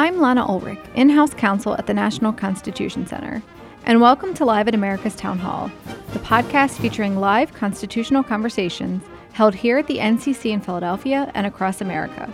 I'm Lana Ulrich, in house counsel at the National Constitution Center, and welcome to Live at America's Town Hall, the podcast featuring live constitutional conversations held here at the NCC in Philadelphia and across America.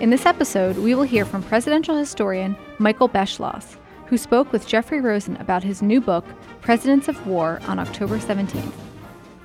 In this episode, we will hear from presidential historian Michael Beschloss, who spoke with Jeffrey Rosen about his new book, Presidents of War, on October 17th.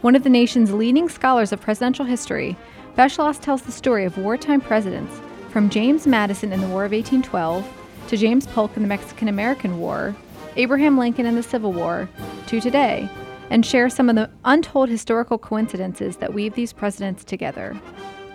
One of the nation's leading scholars of presidential history, Beschloss tells the story of wartime presidents from James Madison in the War of 1812 to James Polk in the Mexican American War, Abraham Lincoln in the Civil War, to today, and share some of the untold historical coincidences that weave these presidents together.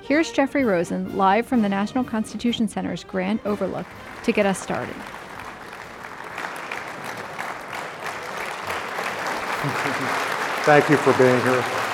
Here's Jeffrey Rosen live from the National Constitution Center's Grand Overlook to get us started. Thank you for being here.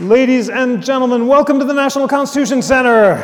Ladies and gentlemen, welcome to the National Constitution Center.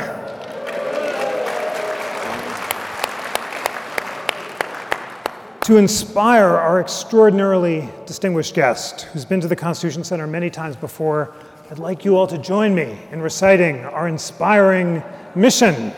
To inspire our extraordinarily distinguished guest, who's been to the Constitution Center many times before, I'd like you all to join me in reciting our inspiring mission.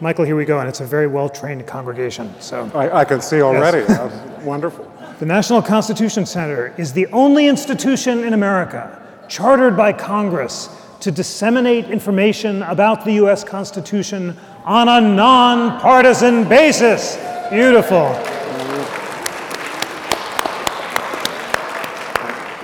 Michael, here we go, and it's a very well trained congregation. So I, I can see already. That's wonderful. the National Constitution Center is the only institution in America chartered by Congress to disseminate information about the U.S. Constitution on a nonpartisan basis. Beautiful.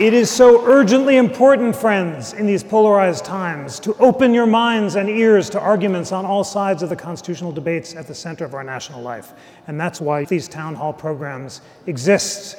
It is so urgently important, friends, in these polarized times, to open your minds and ears to arguments on all sides of the constitutional debates at the center of our national life. And that's why these town hall programs exist.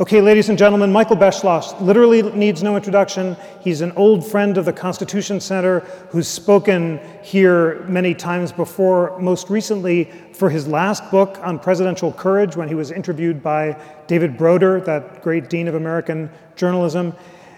Okay, ladies and gentlemen, Michael Beschloss literally needs no introduction. He's an old friend of the Constitution Center who's spoken here many times before, most recently for his last book on presidential courage when he was interviewed by David Broder, that great dean of American journalism.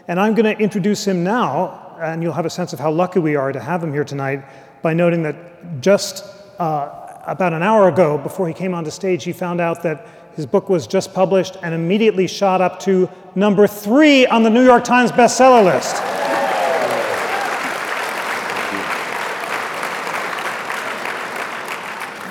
And I'm going to introduce him now, and you'll have a sense of how lucky we are to have him here tonight by noting that just uh, about an hour ago, before he came onto stage, he found out that his book was just published and immediately shot up to number three on the New York Times bestseller list.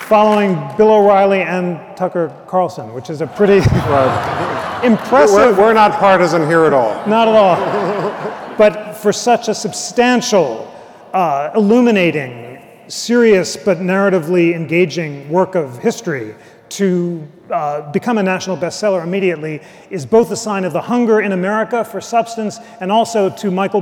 Following Bill O'Reilly and Tucker Carlson, which is a pretty impressive. We're, we're not partisan here at all. Not at all. but for such a substantial, uh, illuminating, serious, but narratively engaging work of history, to uh, become a national bestseller immediately is both a sign of the hunger in America for substance and also to Michael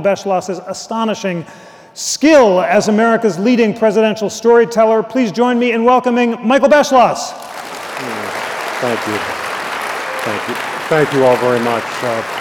Beschloss's astonishing skill as America's leading presidential storyteller. Please join me in welcoming Michael Beschloss. Thank you. Thank you. Thank you all very much. Uh,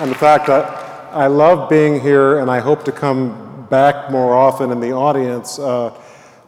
and the fact, that I love being here and I hope to come back more often in the audience. Uh,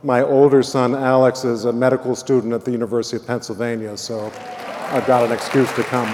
my older son, Alex, is a medical student at the University of Pennsylvania, so I've got an excuse to come.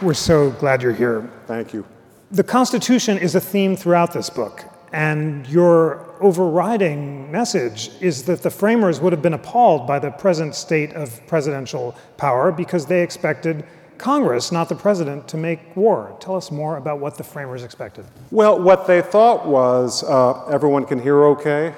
We're so glad you're here. Thank you. The Constitution is a theme throughout this book, and your overriding message is that the framers would have been appalled by the present state of presidential power because they expected Congress, not the president, to make war. Tell us more about what the framers expected. Well, what they thought was uh, everyone can hear okay.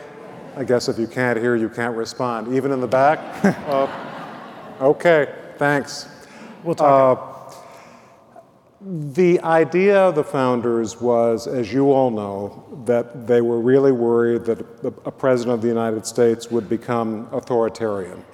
I guess if you can't hear, you can't respond. Even in the back? uh, okay, thanks. We'll talk. Uh, the idea of the founders was, as you all know, that they were really worried that a president of the United States would become authoritarian,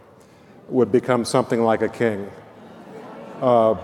would become something like a king. Uh,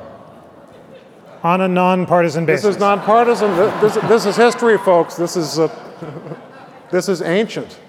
on a nonpartisan basis. This is nonpartisan. This, this is history, folks. This is, uh, this is ancient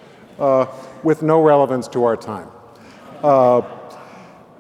with no relevance to our time. Uh,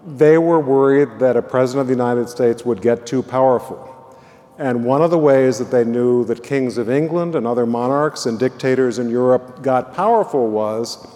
they were worried that a president of the United States would get too powerful. And one of the ways that they knew that kings of England and other monarchs and dictators in Europe got powerful was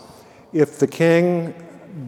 if the king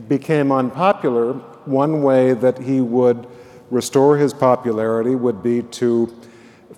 became unpopular, one way that he would restore his popularity would be to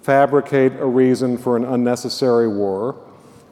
fabricate a reason for an unnecessary war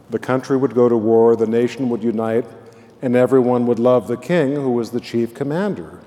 the country would go to war, the nation would unite, and everyone would love the king, who was the chief commander.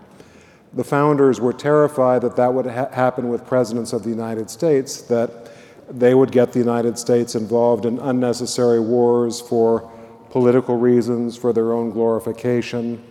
The founders were terrified that that would ha- happen with presidents of the United States, that they would get the United States involved in unnecessary wars for political reasons, for their own glorification.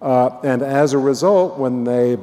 Uh, and as a result, when they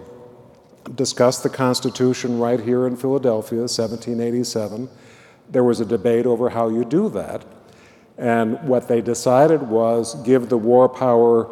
discussed the Constitution right here in Philadelphia, 1787, there was a debate over how you do that. And what they decided was give the war power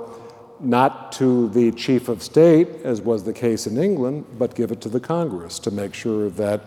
not to the chief of state, as was the case in England, but give it to the Congress to make sure that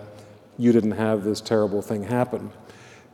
you didn't have this terrible thing happen.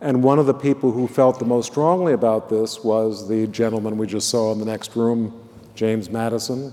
And one of the people who felt the most strongly about this was the gentleman we just saw in the next room, James Madison.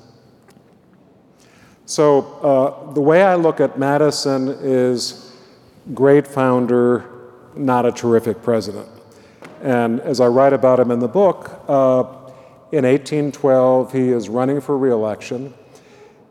So uh, the way I look at Madison is great founder, not a terrific president. And as I write about him in the book, uh, in 1812 he is running for reelection,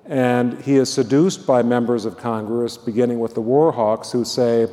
and he is seduced by members of Congress, beginning with the Warhawks, who say,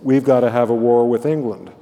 We've got to have a war with England.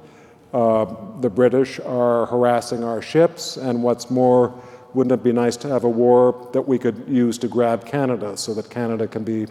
Uh, the British are harassing our ships, and what's more, wouldn't it be nice to have a war that we could use to grab Canada so that Canada can be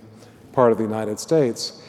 part of the United States?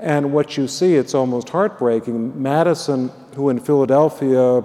And what you see, it's almost heartbreaking. Madison, who in Philadelphia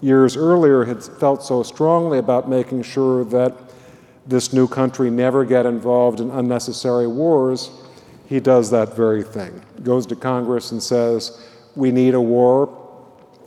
years earlier had felt so strongly about making sure that this new country never get involved in unnecessary wars, he does that very thing. Goes to Congress and says, We need a war.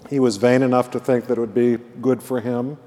He was vain enough to think that it would be good for him.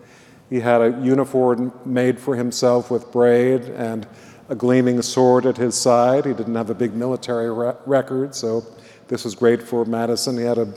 He had a uniform made for himself with braid and a gleaming sword at his side. He didn't have a big military re- record, so this was great for Madison. He had a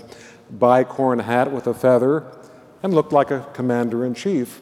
bicorn hat with a feather and looked like a commander in chief.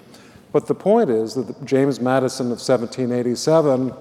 But the point is that James Madison of 1787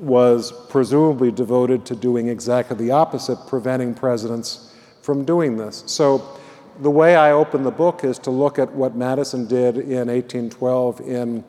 was presumably devoted to doing exactly the opposite, preventing presidents from doing this. So the way I open the book is to look at what Madison did in 1812 in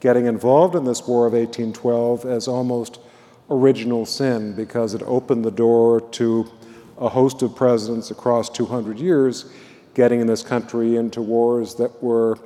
getting involved in this War of 1812 as almost original sin because it opened the door to a host of presidents across 200 years getting in this country into wars that were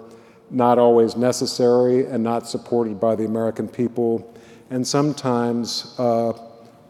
not always necessary and not supported by the American people, and sometimes uh,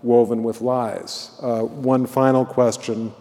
woven with lies. Uh, one final question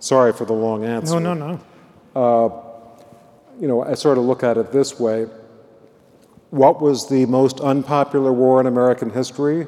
Sorry for the long answer. No, no, no. Uh, you know, I sort of look at it this way. What was the most unpopular war in American history?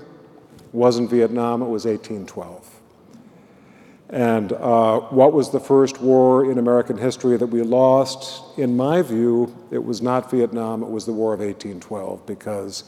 wasn't Vietnam, it was 1812. And uh, what was the first war in American history that we lost? In my view, it was not Vietnam, it was the War of 1812, because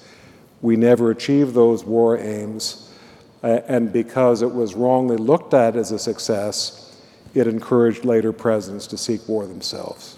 we never achieved those war aims, uh, and because it was wrongly looked at as a success, it encouraged later presidents to seek war themselves.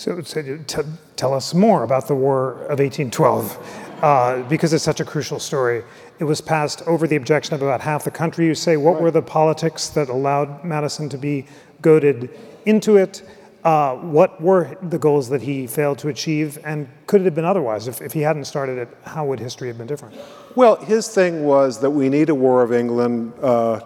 So, so t- tell us more about the War of 1812, uh, because it's such a crucial story. It was passed over the objection of about half the country. You say, what right. were the politics that allowed Madison to be goaded into it? Uh, what were the goals that he failed to achieve, and could it have been otherwise? If, if he hadn't started it, how would history have been different? Well, his thing was that we need a war of England. Uh,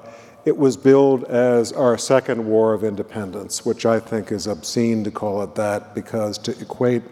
it was billed as our second war of independence, which I think is obscene to call it that because to equate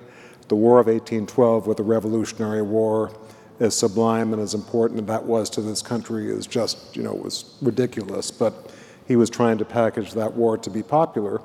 the War of 1812 with the Revolutionary War as sublime and as important that was to this country is just, you know, was ridiculous. But he was trying to package that war to be popular.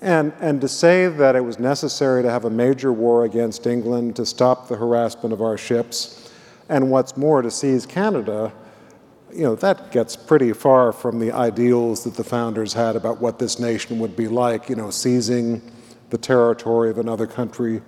And, and to say that it was necessary to have a major war against England to stop the harassment of our ships, and what's more, to seize Canada you know, that gets pretty far from the ideals that the founders had about what this nation would be like, you know, seizing the territory of another country.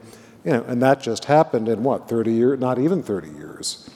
You know, and that just happened in what, 30 years? Not even 30 years.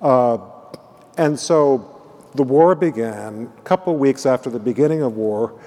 Uh, and so the war began. A couple weeks after the beginning of war,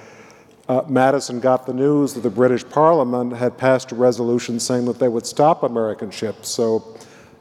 uh, Madison got the news that the British Parliament had passed a resolution saying that they would stop American ships. So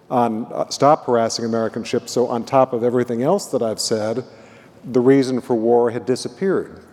on uh, stop harassing American ships. So, on top of everything else that I've said, the reason for war had disappeared.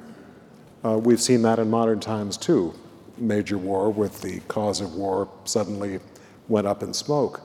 Uh, we've seen that in modern times too. Major war with the cause of war suddenly went up in smoke.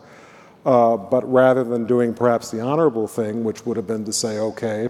Uh, but rather than doing perhaps the honorable thing, which would have been to say, okay,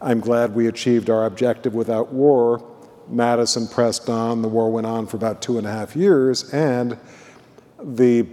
I'm glad we achieved our objective without war, Madison pressed on. The war went on for about two and a half years, and the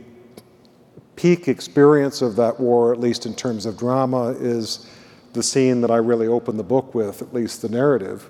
peak experience of that war, at least in terms of drama, is the scene that I really open the book with, at least the narrative,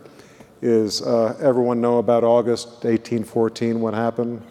is uh, everyone know about August 1814, what happened?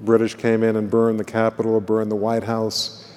British came in and burned the Capitol, burned the White House.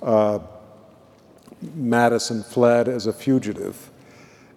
Uh, Madison fled as a fugitive.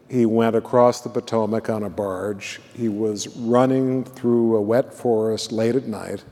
He went across the Potomac on a barge. He was running through a wet forest late at night,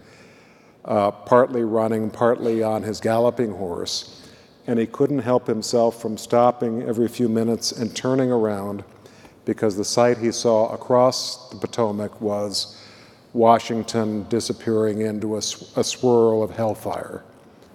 uh, partly running, partly on his galloping horse, and he couldn't help himself from stopping every few minutes and turning around because the sight he saw across the Potomac was Washington disappearing into a, a swirl of hellfire,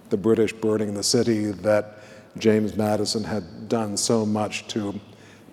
the British burning the city that James Madison had done so much to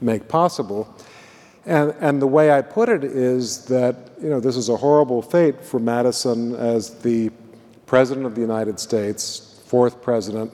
make possible. And, and the way I put it is that, you know, this is a horrible fate for Madison as the President of the United States, fourth president,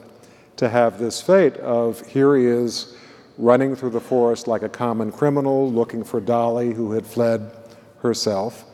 to have this fate of here he is running through the forest like a common criminal, looking for Dolley, who had fled herself,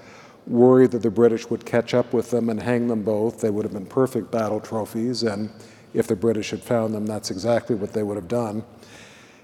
worried that the British would catch up with them and hang them both. They would have been perfect battle trophies, and if the British had found them, that's exactly what they would have done.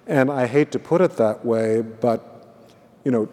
And I hate to put it that way, but, you know,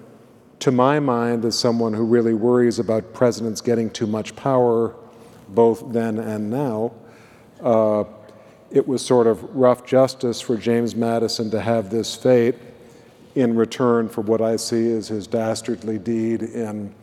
to my mind, as someone who really worries about presidents getting too much power, both then and now, uh, it was sort of rough justice for James Madison to have this fate in return for what I see as his dastardly deed in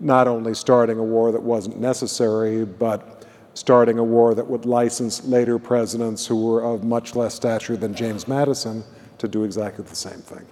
not only starting a war that wasn't necessary, but starting a war that would license later presidents who were of much less stature than James Madison to do exactly the same thing.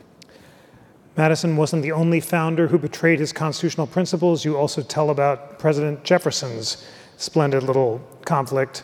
Madison wasn't the only founder who betrayed his constitutional principles. You also tell about President Jefferson's splendid little conflict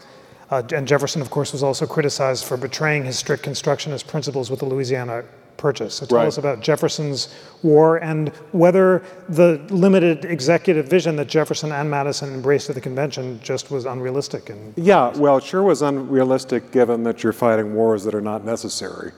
uh, and Jefferson, of course, was also criticized for betraying his strict constructionist principles with the Louisiana Purchase. So tell right. us about Jefferson's war and whether the limited executive vision that Jefferson and Madison embraced at the convention just was unrealistic. And yeah, well, it sure was unrealistic given that you're fighting wars that are not necessary.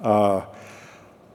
Uh,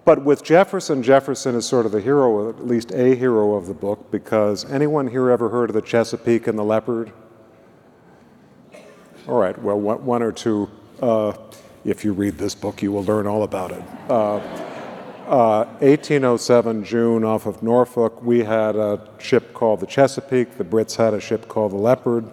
but with Jefferson, Jefferson is sort of the hero, at least a hero of the book, because anyone here ever heard of the Chesapeake and the Leopard? All right, well, one or two, uh, if you read this book, you will learn all about it. Uh, uh, 1807, June, off of Norfolk, we had a ship called the Chesapeake. The Brits had a ship called the Leopard.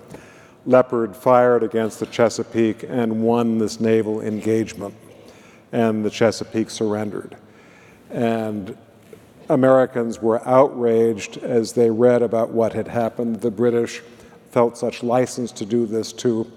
Leopard fired against the Chesapeake and won this naval engagement, and the Chesapeake surrendered. And Americans were outraged as they read about what had happened. The British felt such license to do this to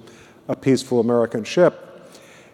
a peaceful American ship.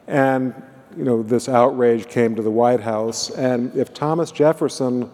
And you know, this outrage came to the White House. And if Thomas Jefferson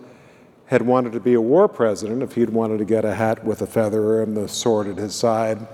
had wanted to be a war president, if he'd wanted to get a hat with a feather and the sword at his side,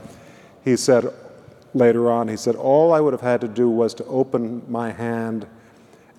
he said later on, he said, all I would have had to do was to open my hand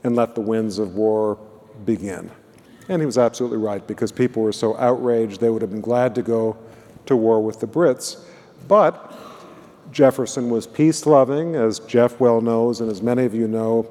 and let the winds of war begin. And he was absolutely right because people were so outraged they would have been glad to go to war with the Brits. But Jefferson was peace loving, as Jeff well knows, and as many of you know.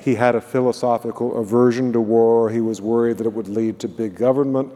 He had a philosophical aversion to war. He was worried that it would lead to big government,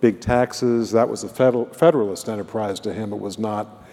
big taxes. That was a Federalist enterprise to him. It was not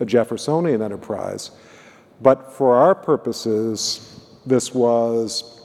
a Jeffersonian enterprise. But for our purposes, this was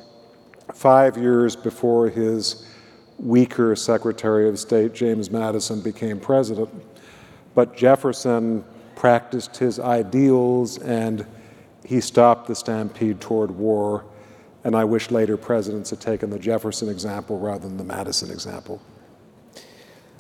five years before his weaker Secretary of State, James Madison, became president. But Jefferson practiced his ideals and he stopped the stampede toward war. And I wish later presidents had taken the Jefferson example rather than the Madison example.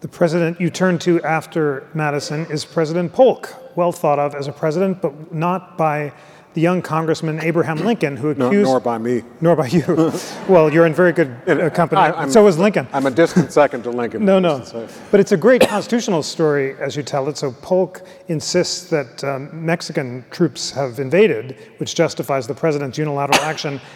The president you turn to after Madison is President Polk, well thought of as a president, but not by the young Congressman Abraham Lincoln, who accused. No, nor by me. Nor by you. well, you're in very good uh, company. I, so was Lincoln. I'm a distant second to Lincoln. no, no. But it's a great constitutional story as you tell it. So Polk insists that um, Mexican troops have invaded, which justifies the president's unilateral action.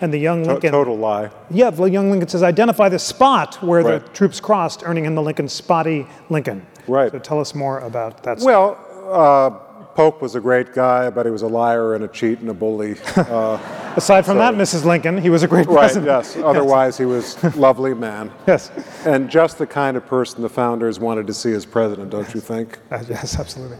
And the young Lincoln. total lie. Yeah, the young Lincoln says, identify the spot where right. the troops crossed, earning him the Lincoln Spotty Lincoln. Right. So tell us more about that. Story. Well, uh, Polk was a great guy, but he was a liar and a cheat and a bully. Uh, Aside from so, that, Mrs. Lincoln, he was a great right, president. Yes. Otherwise, he was a lovely man. yes. And just the kind of person the founders wanted to see as president, don't you think? Uh, yes, absolutely.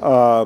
Uh,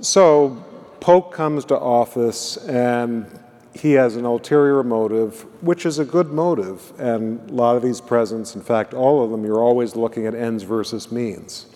so Polk comes to office, and he has an ulterior motive, which is a good motive. And a lot of these presidents, in fact, all of them, you're always looking at ends versus means.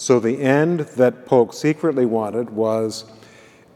So the end that Polk secretly wanted was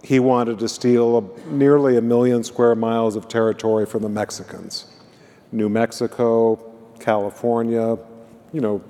he wanted to steal a, nearly a million square miles of territory from the Mexicans. New Mexico, California, you know,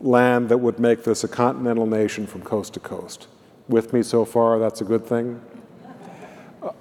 land that would make this a continental nation from coast to coast. With me so far, that's a good thing.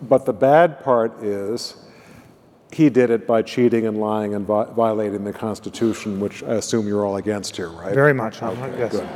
But the bad part is he did it by cheating and lying and vi- violating the Constitution, which I assume you're all against here, right? Very much. Okay, yes. good.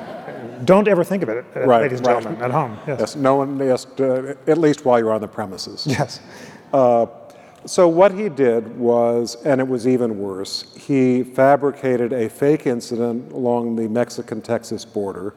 Don't ever think of it, uh, Right, ladies and right. gentlemen, at home. Yes. Yes, no one, yes, uh, at least while you're on the premises. Yes. So what he did was, and it was even worse, he fabricated a fake incident along the Mexican-Texas border,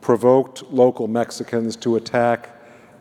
provoked local Mexicans to attack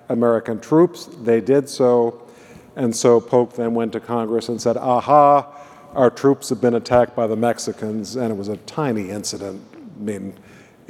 American troops. They did so, and so Polk then went to Congress and said, aha, our troops have been attacked by the Mexicans, and it was a tiny incident. I mean,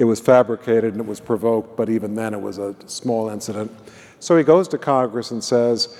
it was fabricated and it was provoked, but even then it was a small incident. So he goes to Congress and says,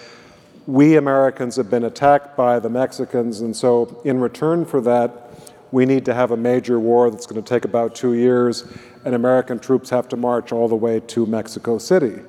we Americans have been attacked by the Mexicans, and so in return for that, we need to have a major war that's going to take about two years, and American troops have to march all the way to Mexico City.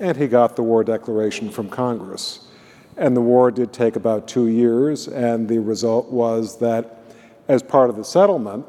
And he got the war declaration from Congress. And the war did take about two years, and the result was that as part of the settlement,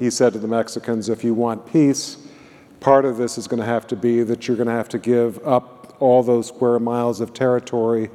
he said to the Mexicans, if you want peace, part of this is going to have to be that you're going to have to give up all those square miles of territory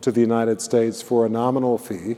to the United States for a nominal fee,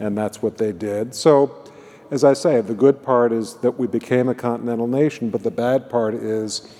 and that's what they did. So, as I say, the good part is that we became a continental nation, but the bad part is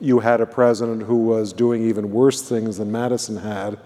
you had a president who was doing even worse things than Madison had,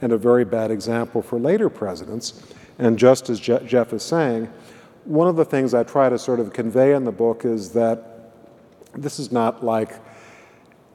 and a very bad example for later presidents. And just as Je- Jeff is saying, one of the things I try to sort of convey in the book is that this is not like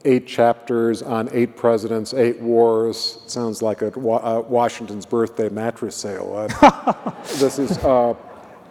eight chapters on eight presidents, eight wars. Sounds like a uh, Washington's birthday mattress sale. Uh, this is. Uh,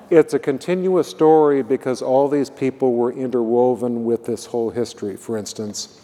it's a continuous story because all these people were interwoven with this whole history. For instance,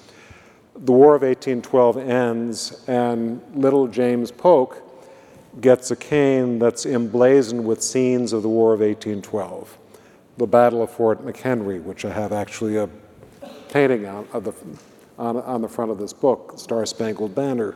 the War of 1812 ends, and little James Polk gets a cane that's emblazoned with scenes of the War of 1812. The Battle of Fort McHenry, which I have actually a painting on, the, on, on the front of this book, Star Spangled Banner.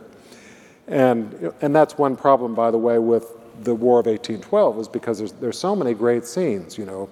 And, and that's one problem, by the way, with the War of 1812, is because there's, there's so many great scenes, you know,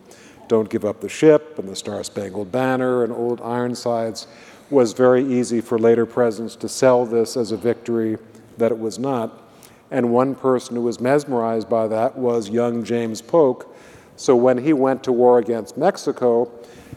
Don't Give Up the Ship and the Star Spangled Banner and Old Ironsides was very easy for later presidents to sell this as a victory that it was not. And one person who was mesmerized by that was young James Polk. So when he went to war against Mexico,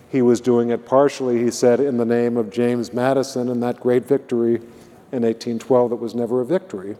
he was doing it partially, he said, in the name of James Madison and that great victory in 1812 that was never a victory.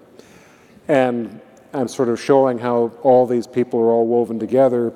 And I'm sort of showing how all these people are all woven together.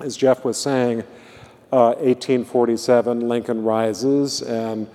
As Jeff was saying, uh, 1847, Lincoln rises, and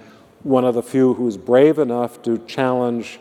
one of the few who's brave enough to challenge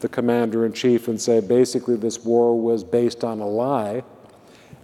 the commander in chief and say basically this war was based on a lie.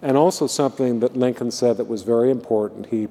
And also something that Lincoln said that was very important. He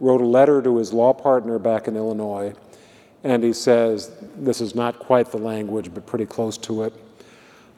wrote a letter to his law partner back in Illinois, and he says, this is not quite the language, but pretty close to it.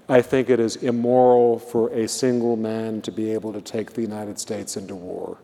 I think it is immoral for a single man to be able to take the United States into war.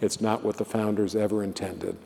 It's not what the founders ever intended.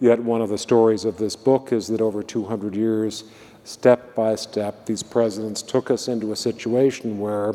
Yet, one of the stories of this book is that over 200 years, step by step, these presidents took us into a situation where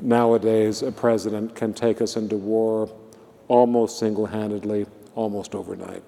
nowadays a president can take us into war almost single handedly, almost overnight.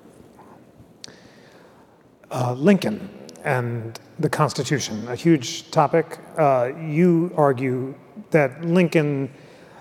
Uh, Lincoln and the Constitution, a huge topic. Uh, you argue that Lincoln,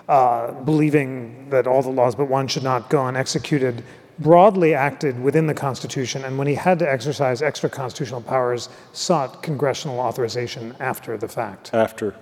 uh, believing that all the laws but one should not go unexecuted, broadly acted within the Constitution, and when he had to exercise extra constitutional powers, sought congressional authorization after the fact. After.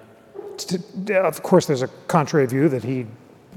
Of course, there's a contrary view that he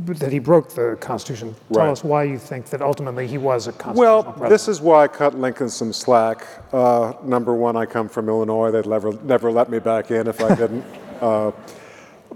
that he broke the Constitution. Tell Right. us why you think that ultimately he was a constitutional Well, president. this is why I cut Lincoln some slack. Uh, number one, I come from Illinois. They'd never, never let me back in if I didn't. uh,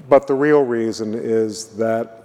but the real reason is that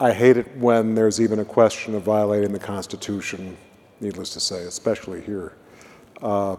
I hate it when there's even a question of violating the Constitution, needless to say, especially here. Uh,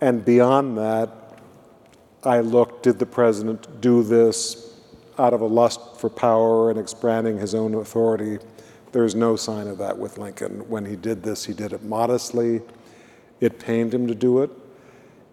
and beyond that, I looked, did the president do this out of a lust for power and expanding his own authority? There's no sign of that with Lincoln. When he did this, he did it modestly. It pained him to do it.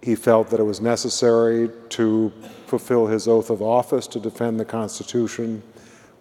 He felt that it was necessary to fulfill his oath of office to defend the Constitution,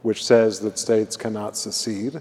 which says that states cannot secede.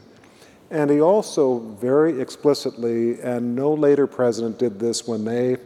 And he also very explicitly, and no later president did this when they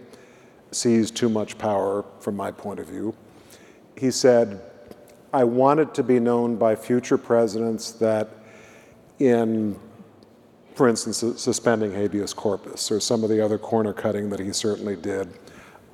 seized too much power, from my point of view, he said, I want it to be known by future presidents that in, for instance, suspending habeas corpus or some of the other corner cutting that he certainly did,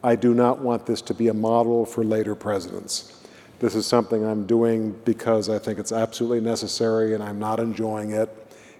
I do not want this to be a model for later presidents. This is something I'm doing because I think it's absolutely necessary and I'm not enjoying it.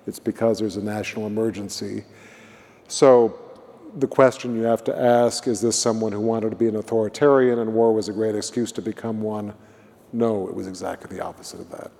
It's because there's a national emergency. So the question you have to ask is this someone who wanted to be an authoritarian and war was a great excuse to become one? No, it was exactly the opposite of that.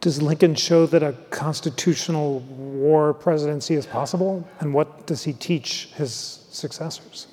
Does Lincoln show that a constitutional war presidency is possible? And what does he teach his successors?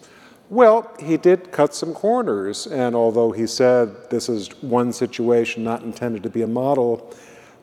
Well, he did cut some corners, and although he said this is one situation not intended to be a model,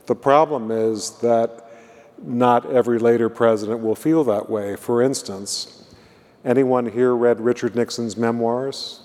the problem is that not every later president will feel that way. For instance, anyone here read Richard Nixon's memoirs?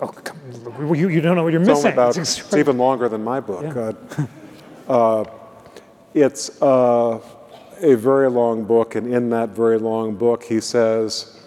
Oh, you, you don't know what you're it's missing. About, it's, it's, even longer than my book. Yeah. Uh, it's uh, a very long book, and in that very long book, he says,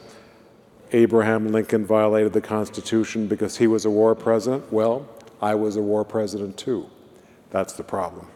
Abraham Lincoln violated the Constitution because he was a war president. Well, I was a war president too. That's the problem.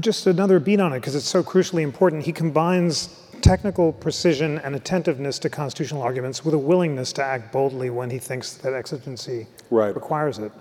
Just another beat on it because it's so crucially important. He combines technical precision and attentiveness to constitutional arguments with a willingness to act boldly when he thinks that exigency right. requires it.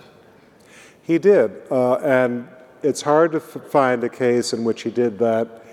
He did, uh, and it's hard to find a case in which he did that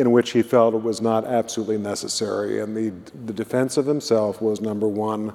in which he felt it was not absolutely necessary. And the, the defense of himself was number one,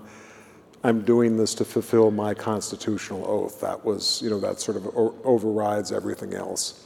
I'm doing this to fulfill my constitutional oath. That was, you know, that sort of overrides everything else.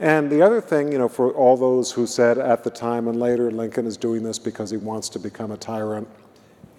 And the other thing, you know, for all those who said at the time and later Lincoln is doing this because he wants to become a tyrant,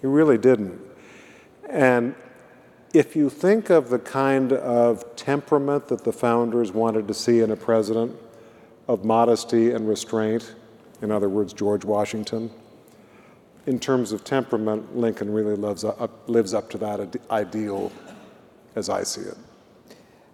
he really didn't. And if you think of the kind of temperament that the founders wanted to see in a president, of modesty and restraint, in other words, George Washington. In terms of temperament, Lincoln really lives up, lives up to that ideal as I see it.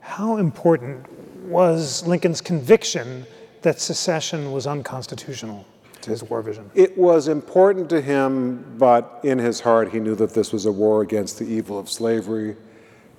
How important was Lincoln's conviction that secession was unconstitutional to his war vision? It was important to him, but in his heart, he knew that this was a war against the evil of slavery,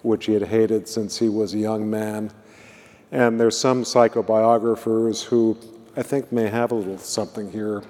which he had hated since he was a young man. And there's some psychobiographers who I think may have a little something here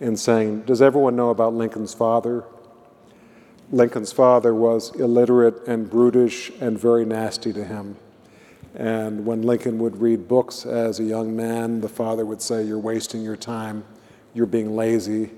in saying, does everyone know about Lincoln's father? Lincoln's father was illiterate and brutish and very nasty to him. And when Lincoln would read books as a young man, the father would say, You're wasting your time, you're being lazy,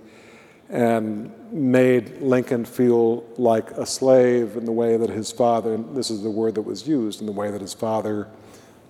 and made Lincoln feel like a slave in the way that his father, this is the word that was used, in the way that his father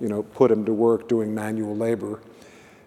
you know, put him to work doing manual labor.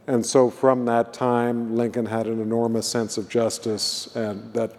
And so from that time, Lincoln had an enormous sense of justice and that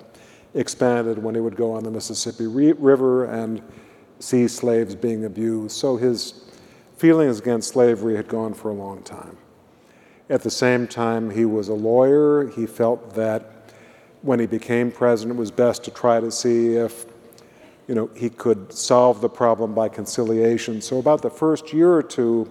expanded when he would go on the Mississippi River and see slaves being abused. So his feelings against slavery had gone for a long time. At the same time, he was a lawyer. He felt that when he became president, it was best to try to see if you know, he could solve the problem by conciliation. So about the first year or two,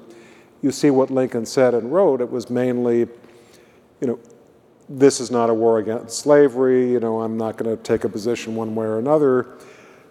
you see what Lincoln said and wrote. It was mainly, you know, this is not a war against slavery. You know, I'm not going to take a position one way or another.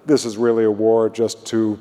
This is really a war just to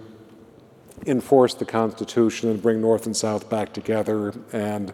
enforce the Constitution and bring North and South back together and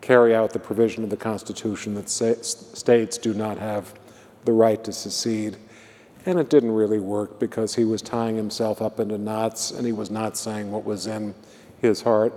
carry out the provision of the Constitution that states do not have the right to secede. And it didn't really work because he was tying himself up into knots and he was not saying what was in his heart.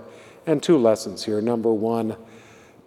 And two lessons here. Number one,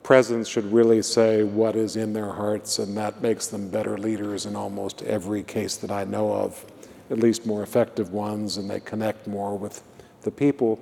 presidents should really say what is in their hearts, and that makes them better leaders in almost every case that I know of, at least more effective ones, and they connect more with the people.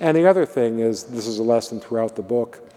And the other thing is this is a lesson throughout the book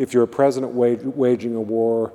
if you're a president waging a war,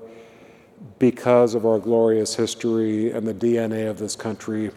because of our glorious history and the DNA of this country,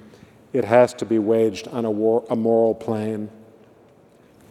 it has to be waged on a, war, a moral plane.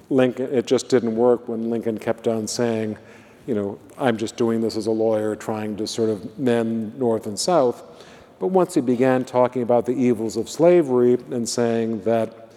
Lincoln, it just didn't work when Lincoln kept on saying, you know, I'm just doing this as a lawyer trying to sort of mend North and South. But once he began talking about the evils of slavery and saying that,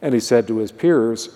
and he said to his peers,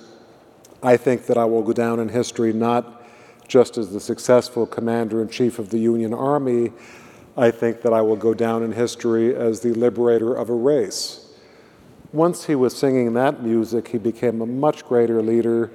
I think that I will go down in history not just as the successful commander in chief of the Union Army, I think that I will go down in history as the liberator of a race. Once he was singing that music, he became a much greater leader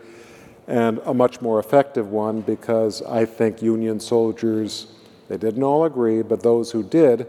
and a much more effective one because I think Union soldiers, they didn't all agree, but those who did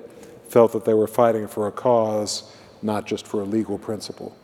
felt that they were fighting for a cause, not just for a legal principle.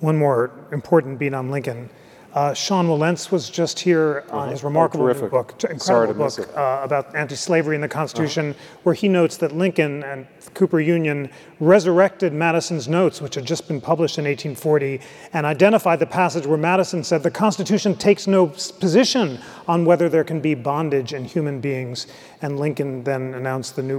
One more important beat on Lincoln. Uh, Sean Wilentz was just here on uh-huh. his remarkable oh, book, incredible book uh, about anti-slavery in the Constitution, uh-huh. where he notes that Lincoln and Cooper Union resurrected Madison's notes, which had just been published in 1840, and identified the passage where Madison said the Constitution takes no position on whether there can be bondage in human beings. And Lincoln then announced the new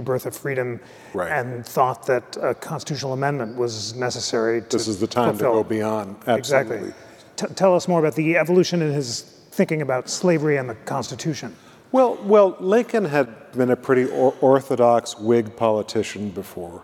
birth of freedom right. and thought that a constitutional amendment was necessary. This is the time fulfill. to go beyond. Absolutely. Exactly t- tell us more about the evolution in his thinking about slavery and the Constitution. Well, well, Lincoln had been a pretty or- orthodox Whig politician before,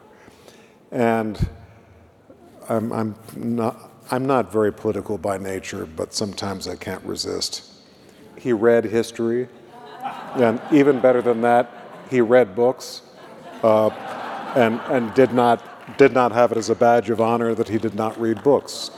and I'm, I'm not. I'm not very political by nature, but sometimes I can't resist. He read history, and even better than that, he read books, uh, and and did not did not have it as a badge of honor that he did not read books.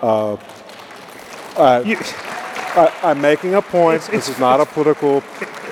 Uh, uh, you, I, am making a point. It's, this is not a political.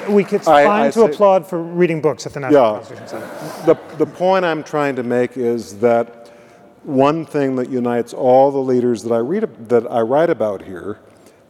We, it's I, fine I to say, applaud for reading books at the National yeah, Constitution Center. The, the point I'm trying to make is that one thing that unites all the leaders that I read that I write about here,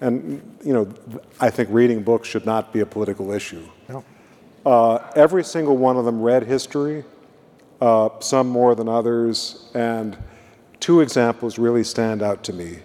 and you know, I think reading books should not be a political issue. No. Uh, every single one of them read history, uh, some more than others, and two examples really stand out to me.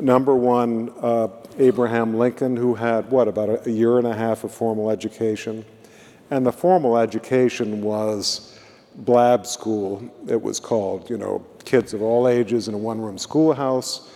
Number one, uh, Abraham Lincoln, who had, what, about a, a, year and a half of formal education. And the formal education was blab school, it was called, you know, kids of all ages in a one room schoolhouse.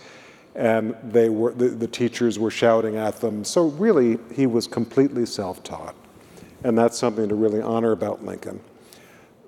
And they were, the, the teachers were shouting at them. So, really, he was completely self taught. And that's something to really honor about Lincoln.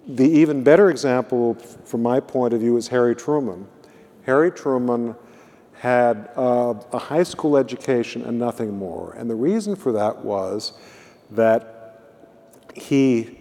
The even better example, from my point of view, is Harry Truman. Harry Truman had uh, a high school education and nothing more. And the reason for that was that he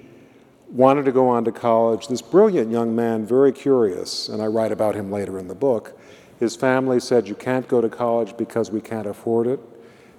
wanted to go on to college. This brilliant young man, very curious, and I write about him later in the book. His family said, You can't go to college because we can't afford it.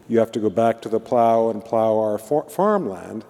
You have to go back to the plow and plow our farmland.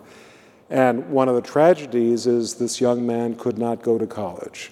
And one of the tragedies is this young man could not go to college.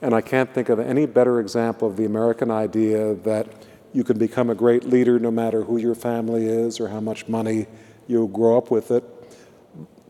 And I can't think of any better example of the American idea that you can become a great leader no matter who your family is or how much money you grow up with it.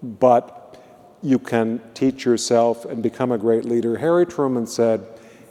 But you can teach yourself and become a great leader. Harry Truman said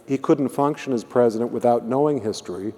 he couldn't function as president without knowing history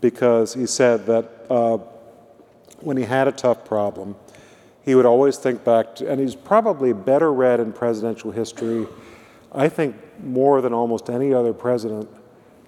because he said that uh, when he had a tough problem, he would always think back to, and he's probably better read in presidential history I think more than almost any other president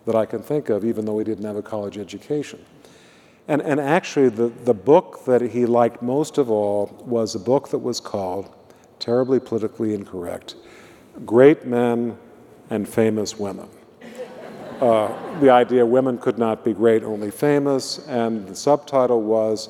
that I can think of, even though he didn't have a college education. And, and actually, the, the book that he liked most of all was a book that was called, terribly politically incorrect, Great Men and Famous Women. Uh, the idea women could not be great, only famous, and the subtitle was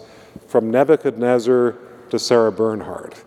From Nebuchadnezzar to Sarah Bernhardt.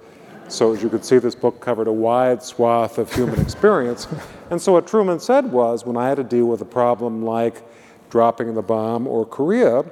So as you can see, this book covered a wide swath of human experience. and so what Truman said was, when I had to deal with a problem like dropping the bomb or Korea,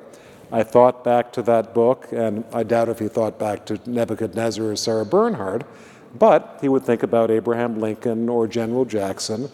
I thought back to that book, and I doubt if he thought back to Nebuchadnezzar or Sarah Bernhardt, but he would think about Abraham Lincoln or General Jackson,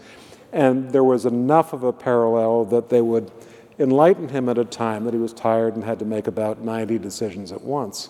and there was enough of a parallel that they would enlighten him at a time that he was tired and had to make about 90 decisions at once.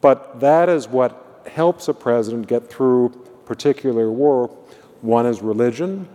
But that is what helps a president get through particular war. One is religion,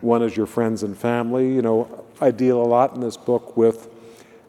one is your friends and family. You know, I deal a lot in this book with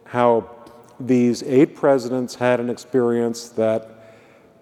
how these eight presidents had an experience that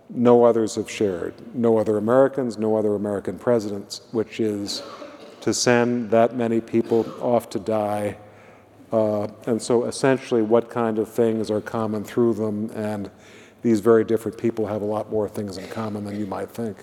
no others have shared, no other Americans, no other American presidents, which is to send that many people off to die. Uh, and so essentially, what kind of things are common through them? And these very different people have a lot more things in common than you might think.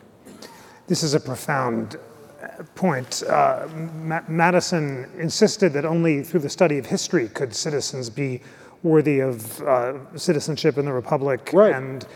This is a profound uh, point. Uh, Ma- Madison insisted that only through the study of history could citizens be worthy of uh, citizenship in the republic, right. and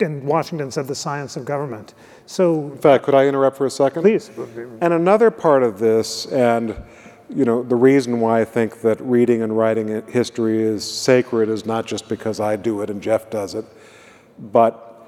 and Washington said the science of government. So, in fact, could I interrupt for a second? Please. And another part of this, and you know, the reason why I think that reading and writing history is sacred is not just because I do it and Jeff does it, but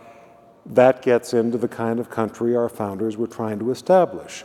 that gets into the kind of country our founders were trying to establish.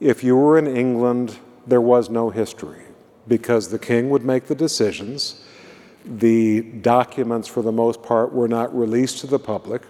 If you were in England, there was no history because the king would make the decisions. The documents, for the most part, were not released to the public.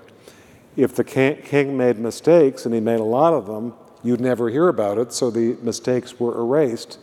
If the king made mistakes, and he made a lot of them, you'd never hear about it, so the mistakes were erased.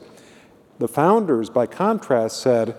The founders, by contrast, said,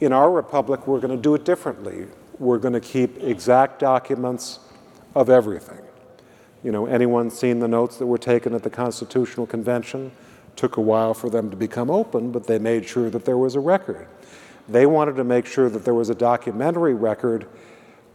in our republic, we're going to do it differently. We're going to keep exact documents of everything. You know, anyone seen the notes that were taken at the Constitutional Convention? Took a while for them to become open, but they made sure that there was a record. They wanted to make sure that there was a documentary record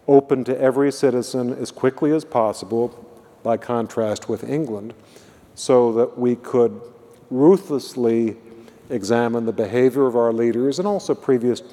open to every citizen as quickly as possible, by contrast with England, so that we could ruthlessly examine the behavior of our leaders and also previous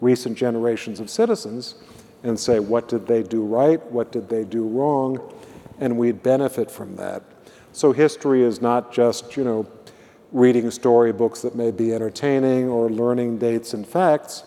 recent generations of citizens and say, what did they do right? What did they do wrong? And we'd benefit from that. So history is not just, you know, reading storybooks that may be entertaining or learning dates and facts.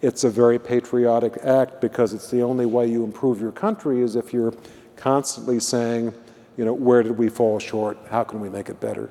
It's a very patriotic act because it's the only way you improve your country is if you're constantly saying, you know, where did we fall short? How can we make it better?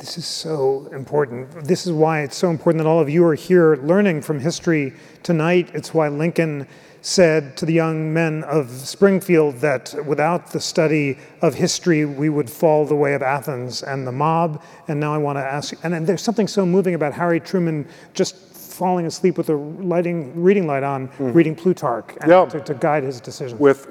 This is so important. This is why it's so important that all of you are here learning from history tonight. It's why Lincoln said to the young men of Springfield that without the study of history, we would fall the way of Athens and the mob. And now I want to ask, and, and there's something so moving about Harry Truman just falling asleep with a lighting, reading light on, mm. reading Plutarch yeah. to, to, guide his decision. With,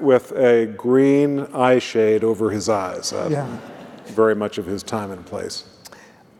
with a green eye shade over his eyes. Uh, yeah. Very much of his time and place.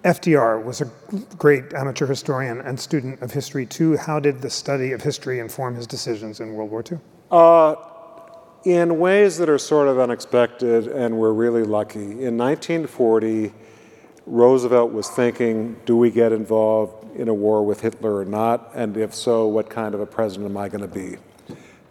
FDR was a great amateur historian and student of history too. How did the study of history inform his decisions in World War II? Uh, in ways that are sort of unexpected, and we're really lucky. In 1940, Roosevelt was thinking, do we get involved in a war with Hitler or not? And if so, what kind of a president am I going to be?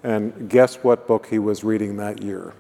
And guess what book he was reading that year?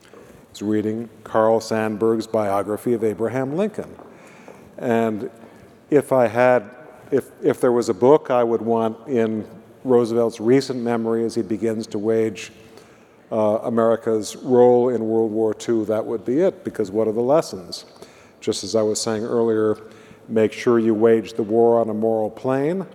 He was reading Carl Sandburg's biography of Abraham Lincoln. And if I had, if, if there was a book I would want in Roosevelt's recent memory as he begins to wage uh, America's role in World War II, that would be it, because what are the lessons? Just as I was saying earlier, make sure you wage the war on a moral plane.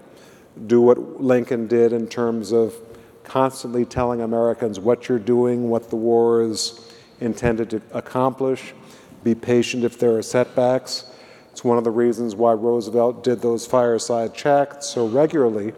Do what Lincoln did in terms of constantly telling Americans what you're doing, what the war is intended to accomplish. Be patient if there are setbacks. It's one of the reasons why Roosevelt did those fireside chats so regularly.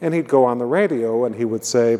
And he'd go on the radio and he would say,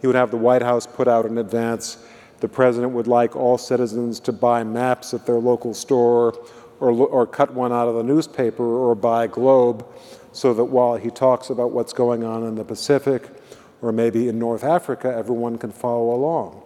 he would have the White House put out in advance, the president would like all citizens to buy maps at their local store or, or cut one out of the newspaper or buy Globe so that while he talks about what's going on in the Pacific or maybe in North Africa, everyone can follow along.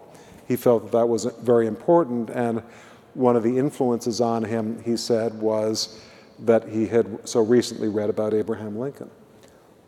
He felt that that was very important. And one of the influences on him, he said, was that he had so recently read about Abraham Lincoln.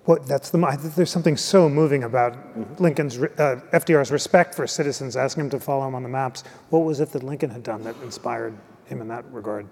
Well, that's the. There's something so moving about mm-hmm. Lincoln's uh, FDR's respect for citizens, asking him to follow him on the maps. What was it that Lincoln had done that inspired him in that regard?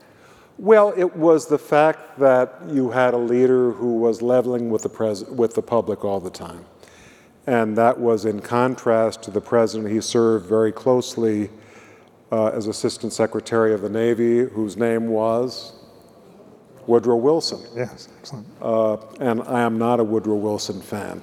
Well, it was the fact that you had a leader who was leveling with the pres- with the public all the time, and that was in contrast to the president he served very closely uh, as Assistant Secretary of the Navy, whose name was Woodrow Wilson. Yes, excellent. Uh, and I am not a Woodrow Wilson fan.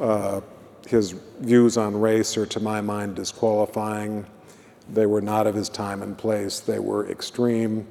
Uh, his views on race are, to my mind, disqualifying. They were not of his time and place. They were extreme.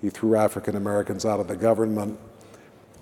He threw African Americans out of the government.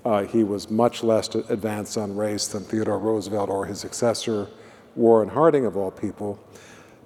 Uh, he was much less advanced on race than Theodore Roosevelt or his successor, Warren Harding, of all people.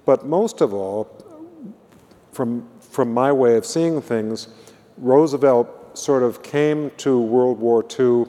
But most of all, from, from my way of seeing things, Roosevelt sort of came to World War II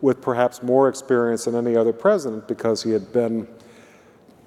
with perhaps more experience than any other president because he had been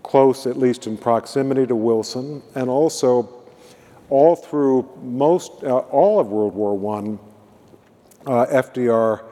close, at least in proximity to Wilson, and also all through most, uh, all of World War I, uh, FDR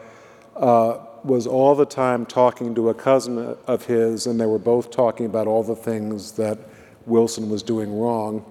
uh, was all the time talking to a cousin of his, and they were both talking about all the things that Wilson was doing wrong,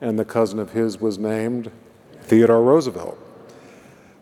and the cousin of his was named Theodore Roosevelt.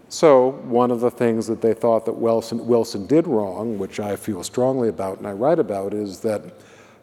So, one of the things that they thought that Wilson, Wilson did wrong, which I feel strongly about and I write about, is that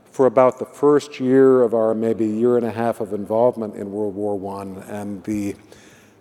for about the first year of our maybe year and a half of involvement in World War I, and the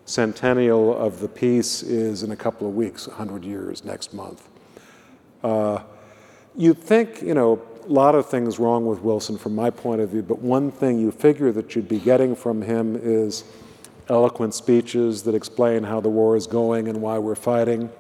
centennial of the peace is in a couple of weeks, 100 years next month. Uh, you'd think, you know, lot of things wrong with Wilson from my point of view, but one thing you figure that you'd be getting from him is eloquent speeches that explain how the war is going and why we're fighting.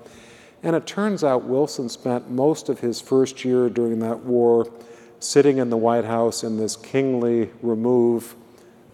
And it turns out Wilson spent most of his first year during that war sitting in the White House in this kingly remove,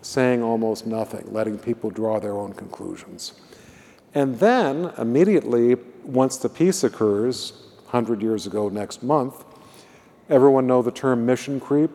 saying almost nothing, letting people draw their own conclusions. And then, immediately, once the peace occurs, 100 years ago next month, everyone know the term mission creep.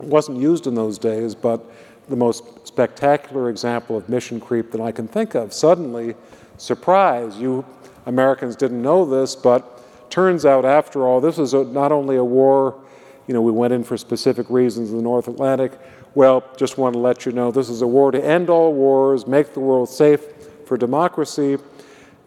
It wasn't used in those days, but the most spectacular example of mission creep that I can think of. Suddenly, surprise, you Americans didn't know this, but turns out, after all, this is a, not only a war, you know, we went in for specific reasons in the North Atlantic. Well, just want to let you know this is a war to end all wars, make the world safe for democracy,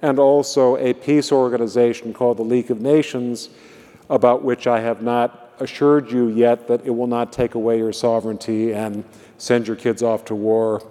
and also a peace organization called the League of Nations, about which I have not assured you yet that it will not take away your sovereignty and send your kids off to war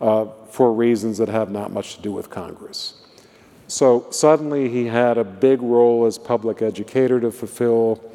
uh, for reasons that have not much to do with Congress. So suddenly he had a big role as public educator to fulfill.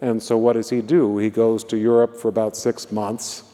And so what does he do? He goes to Europe for about six months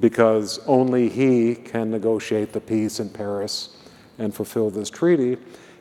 because only he can negotiate the peace in Paris and fulfill this treaty.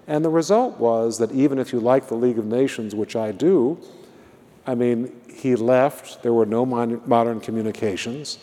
And the result was that even if you like the League of Nations, which I do, I mean, he left, there were no modern communications.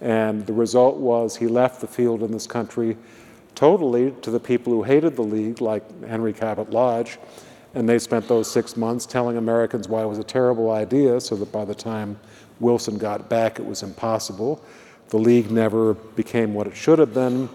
And the result was he left the field in this country totally to the people who hated the League, like Henry Cabot Lodge. And they spent those six months telling Americans why it was a terrible idea, so that by the time Wilson got back, it was impossible. The League never became what it should have been.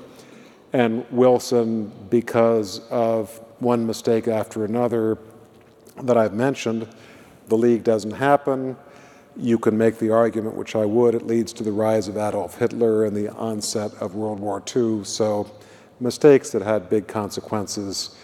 And Wilson, because of one mistake after another that I've mentioned, the League doesn't happen. You can make the argument, which I would, it leads to the rise of Adolf Hitler and the onset of World War II. So, mistakes that had big consequences.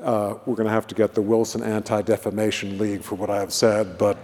Uh, we're going to have to get the Wilson Anti Defamation League for what I have said. But,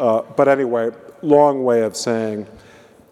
uh, but anyway, long way of saying,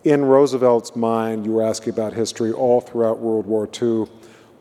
in Roosevelt's mind, you were asking about history all throughout World War II,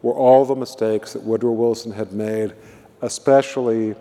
were all the mistakes that Woodrow Wilson had made, especially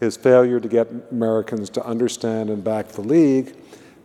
his failure to get Americans to understand and back the League.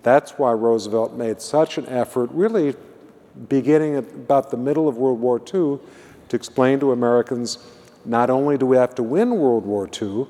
That's why Roosevelt made such an effort, really beginning at about the middle of World War II, to explain to Americans not only do we have to win World War II,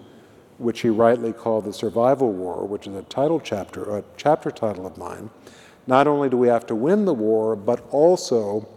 which he rightly called the Survival War, which is a title chapter, a chapter title of mine. Not only do we have to win the war, but also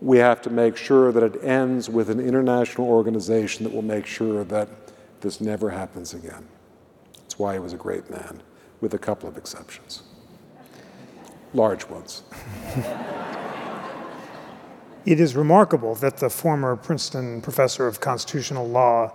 we have to make sure that it ends with an international organization that will make sure that this never happens again. That's why he was a great man, with a couple of exceptions. Large ones. it is remarkable that the former Princeton professor of constitutional law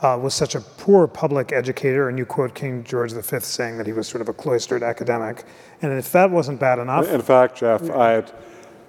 uh, was such a poor public educator, and you quote King George V saying that he was sort of a cloistered academic. And if that wasn't bad enough. In fact, Jeff, I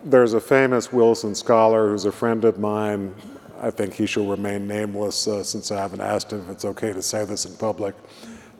there's a famous Wilson scholar who's a friend of mine I think he shall remain nameless uh, since I haven't asked him if it's okay to say this in public.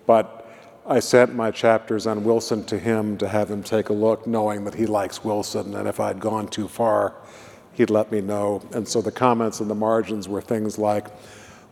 But I sent my chapters on Wilson to him to have him take a look, knowing that he likes Wilson, and if I'd gone too far, he'd let me know. And so the comments in the margins were things like,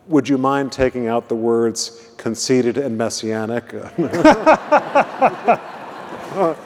would you mind taking out the words conceited and messianic?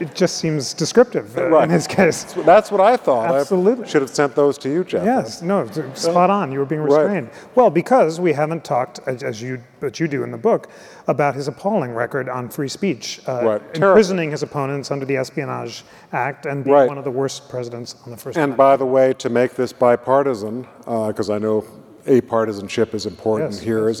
it, just seems descriptive uh, Right. in his case. That's what I thought. Absolutely. I should have sent those to you, Jeff. Yes, no, spot on. You were being Right. restrained. Well, because we haven't talked, as you, but you do in the book, about his appalling record on free speech, uh, Right. Terrible. imprisoning his opponents under the Espionage Act and being Right. one of the worst presidents on the first. And by the way, to make this bipartisan, because I know a partisanship is important Yes, here as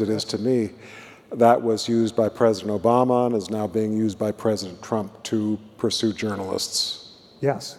it is to me, that was used by President Obama and is now being used by President Trump to pursue journalists. Yes.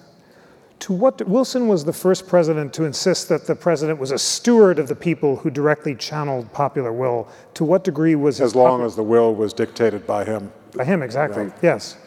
To what Wilson was the first president to insist that the president was a steward of the people who directly channeled popular will. To what degree was As long as the will was dictated by him. By him, exactly. Yes.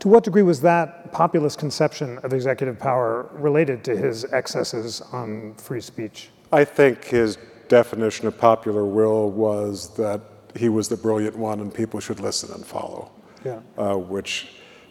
To what degree was that populist conception of executive power related to his excesses on free speech? I think his definition of popular will was that he was the brilliant one and people should listen and follow. Yeah. Uh, which,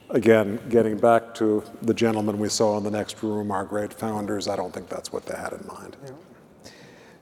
again, getting back to the gentleman we saw in the next room, our great founders, I don't think that's what they had in mind. Yeah.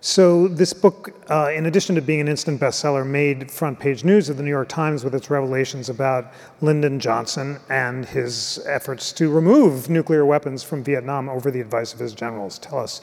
So this book, uh, in addition to being an instant bestseller, made front page news of the New York Times with its revelations about Lyndon Johnson and his efforts to remove nuclear weapons from Vietnam over the advice of his generals. Tell us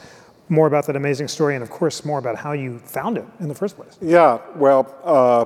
more about that amazing story, and of course, more about how you found it in the first place. Yeah, well, uh,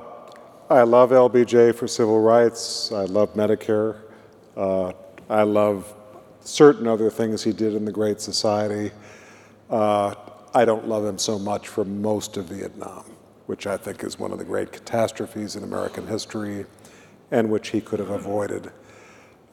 I love LBJ for civil rights. I love Medicare. Uh, I love certain other things he did in the Great Society. Uh, I don't love him so much for most of Vietnam, which I think is one of the great catastrophes in American history and which he could have avoided.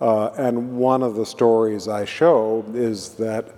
Uh, and one of the stories I show is that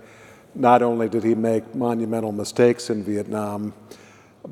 not only did he make monumental mistakes in Vietnam,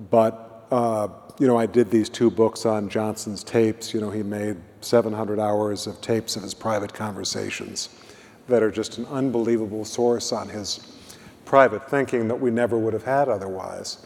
but uh, you know, I did these two books on Johnson's tapes. You know, he made 700 hours of tapes of his private conversations that are just an unbelievable source on his private thinking that we never would have had otherwise.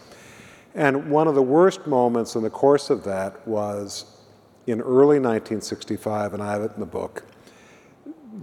And one of the worst moments in the course of that was in early 1965, and I have it in the book,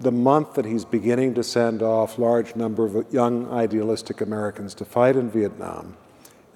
the month that he's beginning to send off large number of young idealistic Americans to fight in Vietnam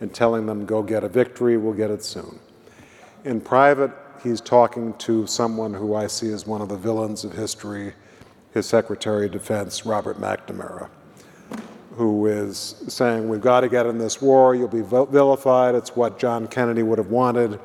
and telling them, go get a victory, we'll get it soon. In private, he's talking to someone who I see as one of the villains of history, his Secretary of Defense, Robert McNamara, who is saying, we've got to get in this war, you'll be vilified, it's what John Kennedy would have wanted.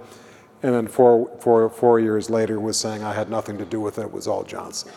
And then four, four, four years later was saying, I had nothing to do with it, it was all Johnson.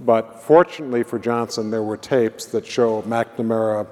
But fortunately for Johnson, there were tapes that show McNamara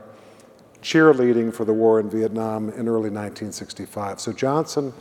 cheerleading for the war in Vietnam in early 1965. So Johnson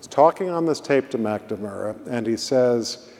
is talking on this tape to McNamara, and he says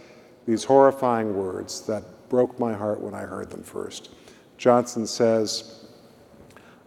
these horrifying words that broke my heart when I heard them first. Johnson says,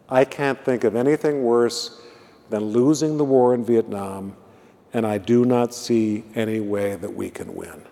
I can't think of anything worse than losing the war in Vietnam, and I do not see any way that we can win.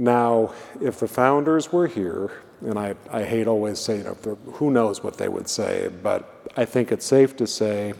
Now, if the founders were here, and I, I hate always saying, you know, who knows what they would say, but I think it's safe to say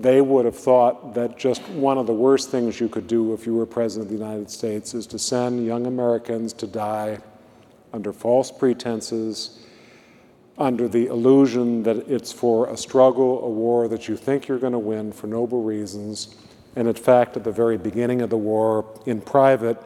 they would have thought that just one of the worst things you could do if you were president of the United States is to send young Americans to die under false pretenses, under the illusion that it's for a struggle, a war that you think you're going to win for noble reasons, and in fact, at the very beginning of the war, in private,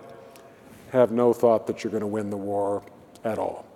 have no thought that you're going to win the war at all.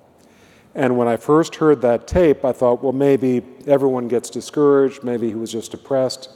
And when I first heard that tape, I thought, well, maybe everyone gets discouraged, maybe he was just depressed.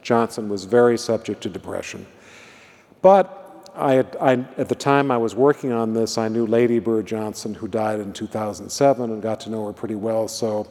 Johnson was very subject to depression. But I had, I, at the time I was working on this, I knew Lady Bird Johnson, who died in 2007, and got to know her pretty well. So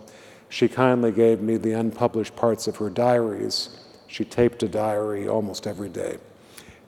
she kindly gave me the unpublished parts of her diaries. She taped a diary almost every day.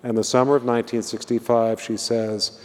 And the summer of 1965, she says,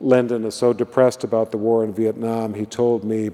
Lyndon is so depressed about the war in Vietnam, he told me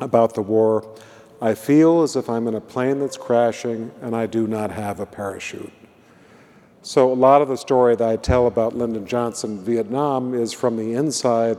about the war, I feel as if I'm in a plane that's crashing and I do not have a parachute. So, a lot of the story that I tell about Lyndon Johnson Vietnam is from the inside,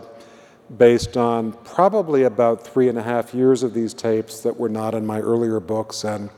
based on probably about three and a half years of these tapes that were not in my earlier books and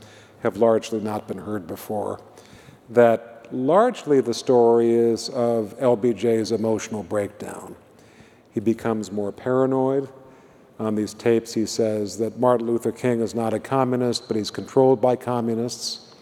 have largely not been heard before. That largely the story is of LBJ's emotional breakdown. He becomes more paranoid. On these tapes, he says that Martin Luther King is not a communist, but he's controlled by communists.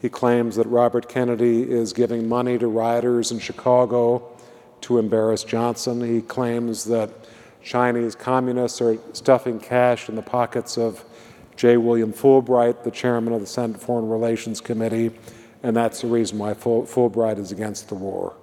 He claims that Robert Kennedy is giving money to rioters in Chicago to embarrass Johnson. He claims that Chinese communists are stuffing cash in the pockets of J. William Fulbright, the chairman of the Senate Foreign Relations Committee, and that's the reason why Fulbright is against the war.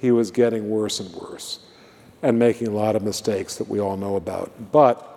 He was getting worse and worse and making a lot of mistakes that we all know about. But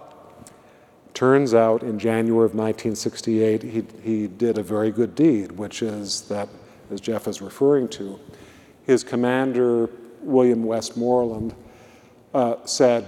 turns out in January of 1968, he, he did a very good deed, which is that, as Jeff is referring to, his commander, William Westmoreland, uh, said,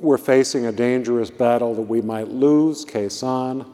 We're facing a dangerous battle that we might lose, Khe Sanh,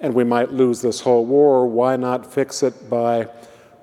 and we might lose this whole war. Why not fix it by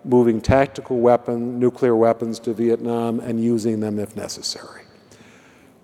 moving tactical weapon, nuclear weapons to Vietnam and using them if necessary?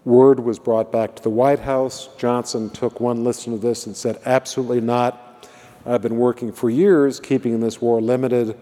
Word was brought back to the White House. Johnson took one listen to this and said, Absolutely not. I've been working for years keeping this war limited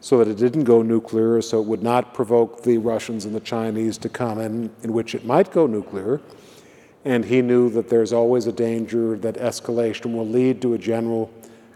so that it didn't go nuclear, so it would not provoke the Russians and the Chinese to come in, in which it might go nuclear. And he knew that there's always a danger that escalation will lead to a general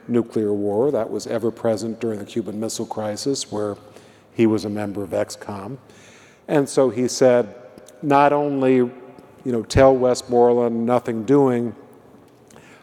nuclear war. That was ever present during the Cuban Missile Crisis, where he was a member of EXCOM. And so he said, not only you know, tell Westmoreland nothing doing,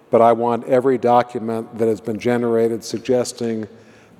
but I want every document that has been generated suggesting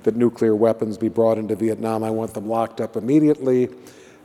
that nuclear weapons be brought into Vietnam. I want them locked up immediately,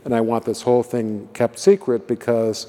and I want this whole thing kept secret because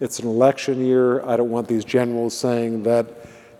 it's an election year. I don't want these generals saying that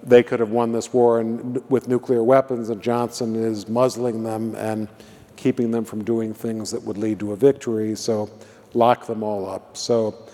they could have won this war and, with nuclear weapons, and Johnson is muzzling them and keeping them from doing things that would lead to a victory. So lock them all up. So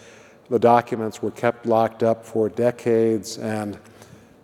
the documents were kept locked up for decades, and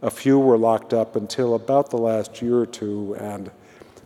a few were locked up until about the last year or two. And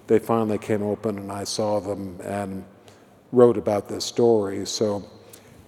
they finally came open and I saw them and wrote about this story. So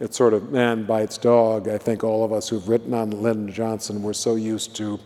it's sort of man bites dog. I think all of us who've written on Lyndon Johnson were so used to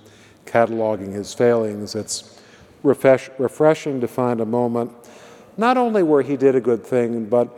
cataloging his failings. It's refresh, refreshing to find a moment, not only where he did a good thing, but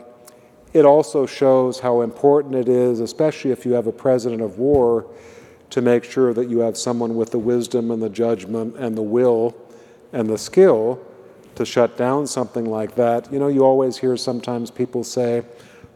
it also shows how important it is, especially if you have a president of war, to make sure that you have someone with the wisdom and the judgment and the will and the skill to shut down something like that. You know, you always hear sometimes people say,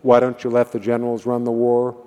why don't you let the generals run the war?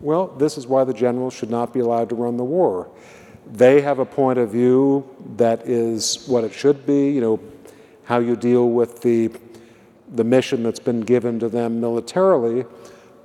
Well, this is why the generals should not be allowed to run the war. They have a point of view that is what it should be, you know, how you deal with the, the mission that's been given to them militarily,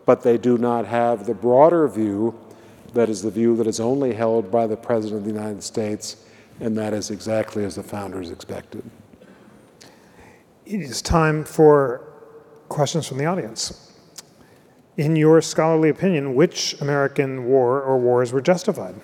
but they do not have the broader view that is the view that is only held by the President of the United States, and that is exactly as the founders expected. It is time for questions from the audience. In your scholarly opinion, which American war or wars were justified?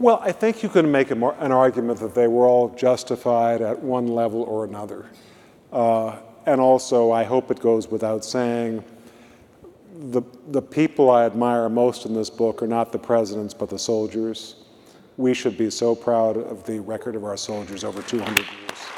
Well, I think you can make an argument that they were all justified at one level or another. Uh, and also, I hope it goes without saying, the, the people I admire most in this book are not the presidents, but the soldiers. We should be so proud of the record of our soldiers over 200 years.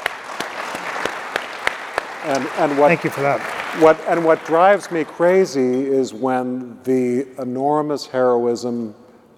And, and what, Thank you for that. What, and what drives me crazy is when the enormous heroism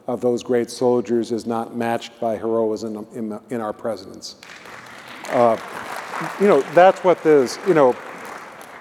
of those great soldiers is not matched by heroism in, in our presidents. Uh, you know, that's what this, you know,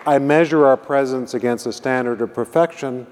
I measure our presidents against a standard of perfection,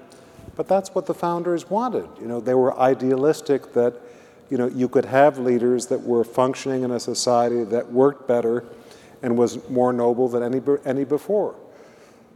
but that's what the founders wanted. You know, they were idealistic that, you know, you could have leaders that were functioning in a society that worked better and was more noble than any, any before.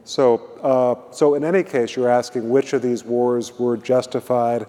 So, uh, so in any case, you're asking which of these wars were justified.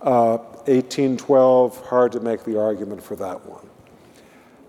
Uh, 1812, hard to make the argument for that one.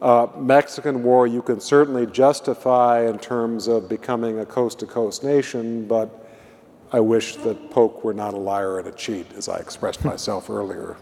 Uh, Mexican War, you can certainly justify in terms of becoming a coast to coast nation, but I wish that Polk were not a liar and a cheat, as I expressed myself earlier.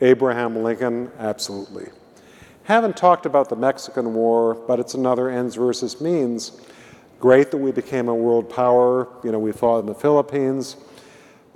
Abraham Lincoln, absolutely. Haven't talked about the Mexican War, but it's another ends versus means. Great that we became a world power. You know, we fought in the Philippines,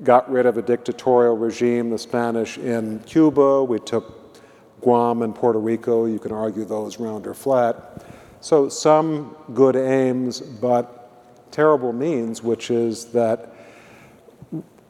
got rid of a dictatorial regime, the Spanish in Cuba. We took Guam and Puerto Rico. You can argue those round or flat. So some good aims, but terrible means, which is that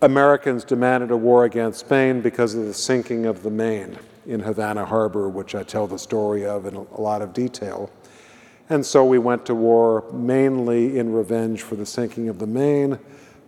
Americans demanded a war against Spain because of the sinking of the Maine in Havana Harbor, which I tell the story of in a lot of detail. And so we went to war mainly in revenge for the sinking of the Maine.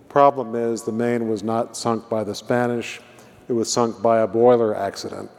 Problem is, the Maine was not sunk by the Spanish, it was sunk by a boiler accident.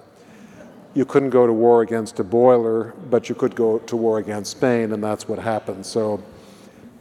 You couldn't go to war against a boiler, but you could go to war against Spain, and that's what happened. So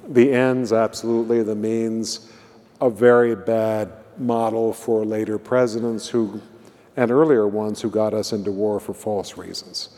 the ends, absolutely, the means, a very bad model for later presidents who, and earlier ones who got us into war for false reasons.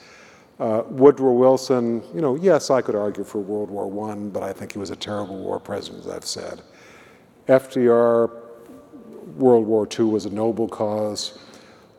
Uh, Woodrow Wilson, you know, yes, I could argue for World War I, but I think he was a terrible war president, as I've said. FDR, World War II was a noble cause,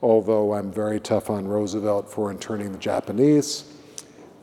although I'm very tough on Roosevelt for interning the Japanese,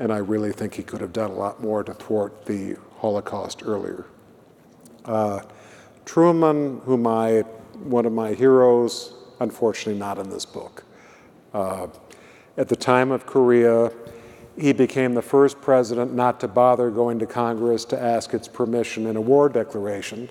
and I really think he could have done a lot more to thwart the Holocaust earlier. Uh, Truman, whom I, one of my heroes, unfortunately not in this book. Uh, at the time of Korea, he became the first president not to bother going to Congress to ask its permission in a war declaration.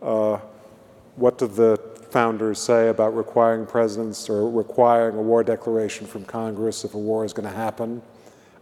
Uh, what did the founders say about requiring presidents or requiring a war declaration from Congress if a war is going to happen?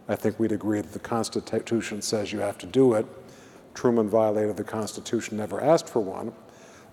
I think we'd agree that the Constitution says you have to do it. Truman violated the Constitution, never asked for one.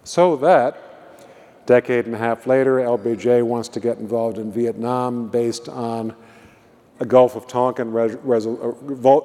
So that, decade and a half later, LBJ wants to get involved in Vietnam based on a Gulf of Tonkin, uh,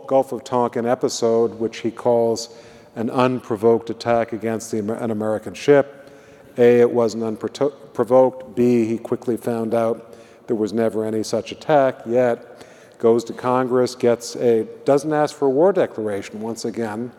Gulf of Tonkin episode, which he calls an unprovoked attack against the, an American ship. A, it wasn't unprovoked. B, he quickly found out there was never any such attack, yet goes to Congress, gets a, doesn't ask for a war declaration once again.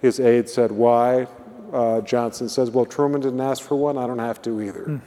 His aide said, why? Uh, Johnson says, well, Truman didn't ask for one, I don't have to either. Mm.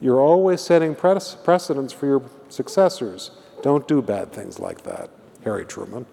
You're always setting precedents for your successors. Don't do bad things like that, Harry Truman.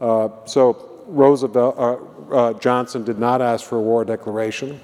Uh, so Roosevelt, uh, uh, Johnson did not ask for a war declaration.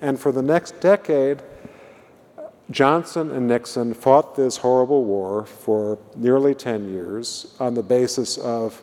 And for the next decade, Johnson and Nixon fought this horrible war for nearly 10 years on the basis of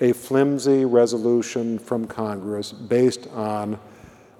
a flimsy resolution from Congress based on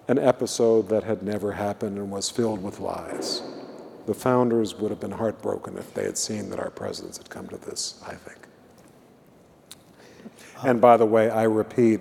an episode that had never happened and was filled with lies the founders would have been heartbroken if they had seen that our presidents had come to this, I think. And by the way, I repeat,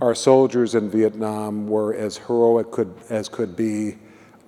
our soldiers in Vietnam were as heroic could, as could be.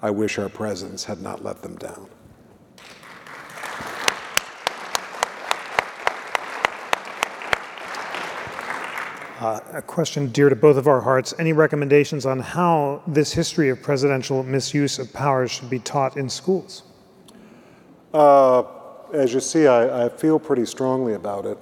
I wish our presidents had not let them down. Uh, a question dear to both of our hearts. Any recommendations on how this history of presidential misuse of power should be taught in schools? Uh, as you see, I, I, feel pretty strongly about it.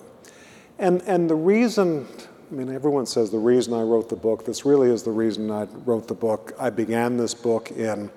And, and the reason, I mean, everyone says the reason I wrote the book, this really is the reason I wrote the book. I began this book in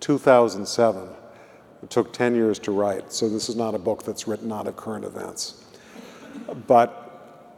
2007. It took 10 years to write, so this is not a book that's written out of current events. But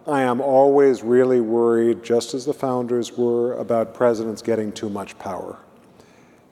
I am always really worried, just as the founders were, about presidents getting too much power.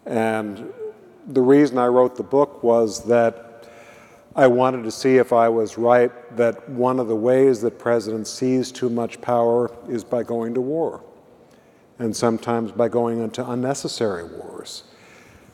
And the reason I wrote the book was that I wanted to see if I was right that one of the ways that presidents seize too much power is by going to war, and sometimes by going into unnecessary wars,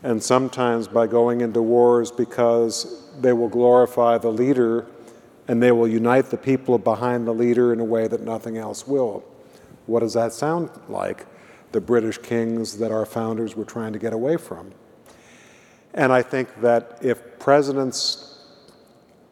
and sometimes by going into wars because they will glorify the leader and they will unite the people behind the leader in a way that nothing else will. What does that sound like? The British kings that our founders were trying to get away from. And I think that if presidents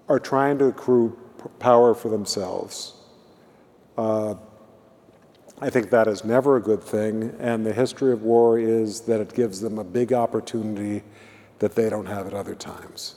are trying to accrue power for themselves, uh, I think that is never a good thing, and the history of war is that it gives them a big opportunity that they don't have at other times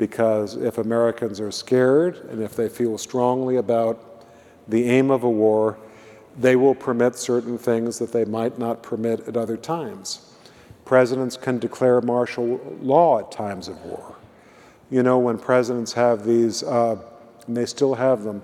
because if Americans are scared and if they feel strongly about the aim of a war, they will permit certain things that they might not permit at other times. Presidents can declare martial law at times of war. You know, when presidents have these, uh, and they still have them,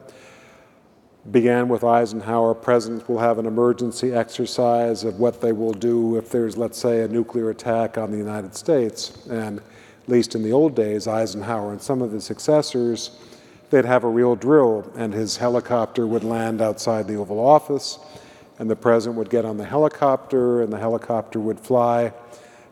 began with Eisenhower, presidents will have an emergency exercise of what they will do if there's, let's say, a nuclear attack on the United States. And at least in the old days, Eisenhower and some of his successors, they'd have a real drill, and his helicopter would land outside the Oval Office, and the president would get on the helicopter, and the helicopter would fly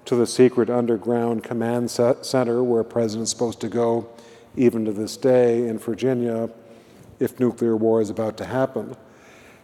to the secret underground command center where a president's supposed to go, even to this day in Virginia, if nuclear war is about to happen.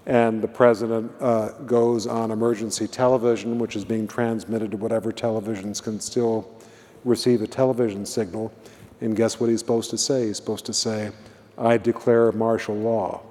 and the president uh, goes on emergency television, which is being transmitted to whatever televisions can still receive a television signal. And guess what he's supposed to say? He's supposed to say, I declare martial law.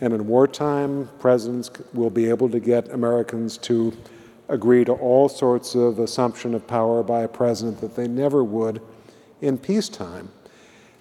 And in wartime, presidents will be able to get Americans to agree to all sorts of assumption of power by a president that they never would in peacetime.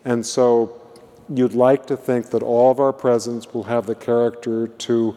And so you'd like to think that all of our presidents will have the character to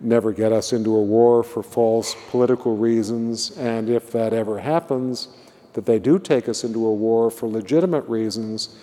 never get us into a war for false political reasons, and if that ever happens, that they do take us into a war for legitimate reasons,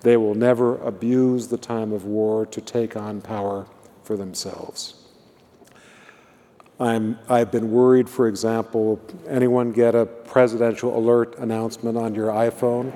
they will never abuse the time of war to take on power for themselves. I'm, I've been worried, for example, anyone get a presidential alert announcement on your iPhone?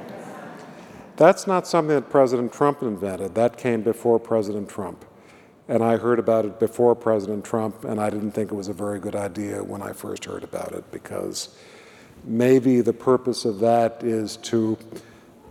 That's not something that President Trump invented. That came before President Trump. And I heard about it before President Trump, and I didn't think it was a very good idea when I first heard about it because maybe the purpose of that is to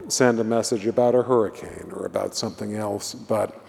send a message about a hurricane or about something else, but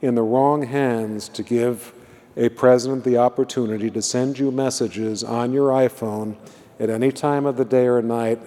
in the wrong hands to give a president the opportunity to send you messages on your iPhone at any time of the day or night,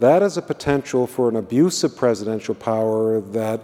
that is a potential for an abuse of presidential power that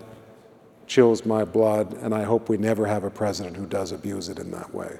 chills my blood, and I hope we never have a president who does abuse it in that way.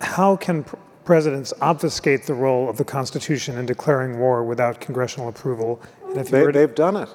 How can presidents obfuscate the role of the Constitution in declaring war without congressional approval? And if they, they've done it.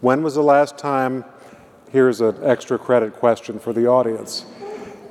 When was the last time? Here's an extra credit question for the audience.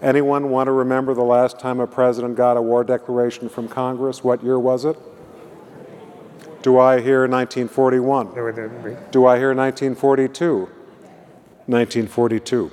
Anyone want to remember the last time a president got a war declaration from Congress? What year was it? Do I hear 1941? Do I hear 1942? 1942.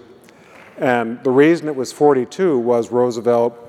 And the reason it was 42 was Roosevelt,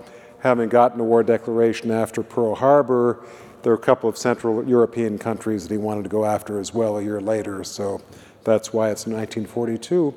having gotten a war declaration after Pearl Harbor, there were a couple of Central European countries that he wanted to go after as well a year later. So that's why it's 1942.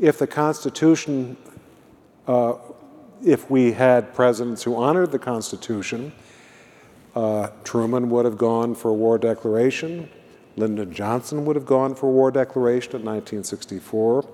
If the Constitution, uh, if we had presidents who honored the Constitution, uh, Truman would have gone for a war declaration. Lyndon Johnson would have gone for a war declaration in 1964.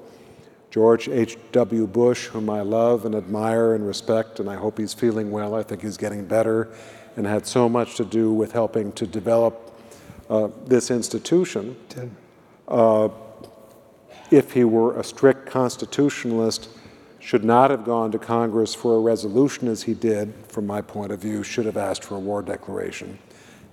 George H.W. Bush, whom I love and admire and respect, and I hope he's feeling well. I think he's getting better and had so much to do with helping to develop uh, this institution. Uh, if he were a strict constitutionalist, should not have gone to Congress for a resolution as he did, from my point of view, should have asked for a war declaration.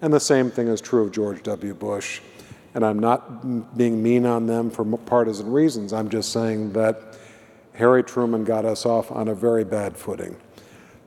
And the same thing is true of George W. Bush. And I'm not being mean on them for partisan reasons. I'm just saying that Harry Truman got us off on a very bad footing.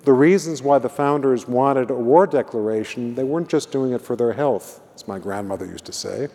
The reasons why the founders wanted a war declaration, they weren't just doing it for their health, as my grandmother used to say.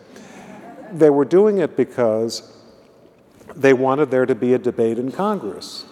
They were doing it because they wanted there to be a debate in Congress.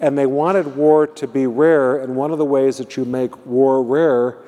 And they wanted war to be rare, and one of the ways that you make war rare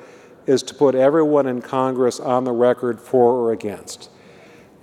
is to put everyone in Congress on the record for or against.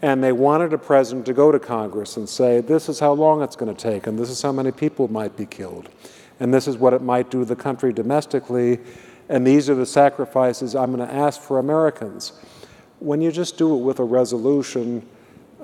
And they wanted a president to go to Congress and say, this is how long it's going to take, and this is how many people might be killed, and this is what it might do to the country domestically, and these are the sacrifices I'm going to ask for Americans. When you just do it with a resolution,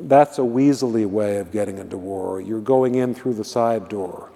that's a weaselly way of getting into war. You're going in through the side door.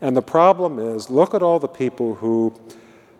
And the problem is look at all the people who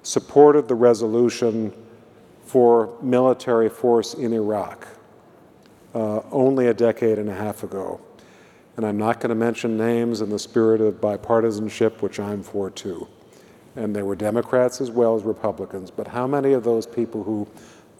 supported the resolution for military force in Iraq uh, only a decade and a half ago. And I'm not going to mention names in the spirit of bipartisanship, which I'm for too. And there were Democrats as well as Republicans. But how many of those people who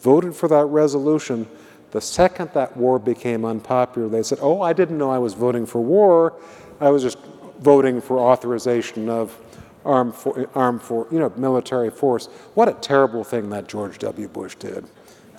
voted for that resolution the second that war became unpopular, they said, Oh, I didn't know I was voting for war. I was just voting for authorization of armed, for, armed for, you know, military force. What a terrible thing that George W. Bush did.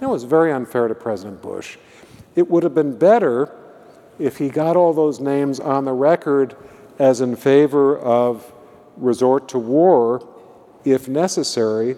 It was very unfair to President Bush. It would have been better if he got all those names on the record as in favor of resort to war if necessary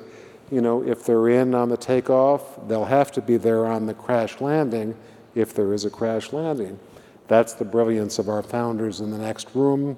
you know, if they're in on the takeoff, they'll have to be there on the crash landing if there is a crash landing. That's the brilliance of our founders in the next room.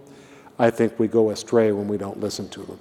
I think we go astray when we don't listen to them.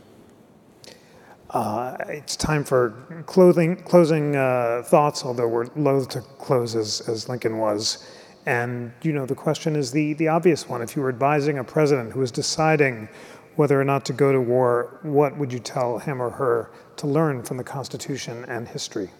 Uh, it's time for clothing, closing uh, thoughts, although we're loath to close as, as Lincoln was. And, you know, the question is the, the obvious one. If you were advising a president who was deciding whether or not to go to war, what would you tell him or her to learn from the Constitution and history?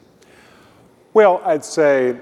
Well, I'd say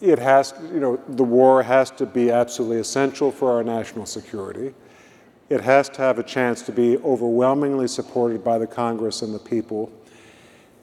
it has, you know, the war has to be absolutely essential for our national security. It has to have a chance to be overwhelmingly supported by the Congress and the people.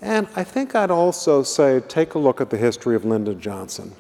And I think I'd also say take a look at the history of Lyndon Johnson,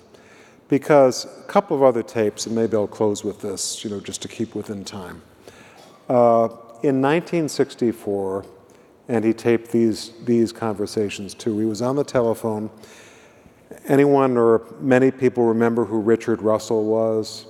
because a couple of other tapes, and maybe I'll close with this, you know, just to keep within time. Uh, in 1964, and he taped these, these conversations too. He was on the telephone. Anyone or many people remember who Richard Russell was?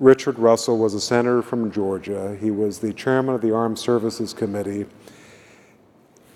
Richard Russell was a senator from Georgia. He was the chairman of the Armed Services Committee.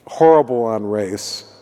Horrible on race,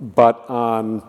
but on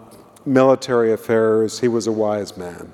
military affairs, he was a wise man.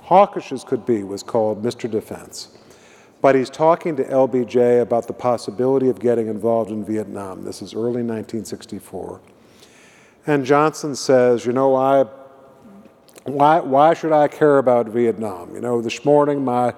Hawkish as could be, was called Mr. Defense. But he's talking to LBJ about the possibility of getting involved in Vietnam. This is early 1964. And Johnson says, You know, I, why, why should I care about Vietnam? You know, this morning my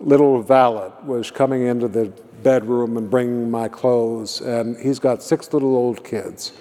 little valet was coming into the bedroom and bringing my clothes, and he's got six little old kids.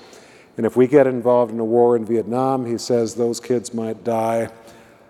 And if we get involved in a war in Vietnam, he says those kids might die.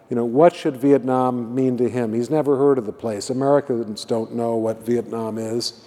You know, what should Vietnam mean to him? He's never heard of the place. Americans don't know what Vietnam is.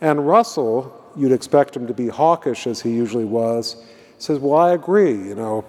And Russell, you'd expect him to be hawkish as he usually was, says, Well, I agree, you know,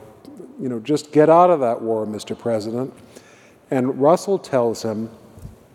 you know, just get out of that war, Mr. President. And Russell tells him,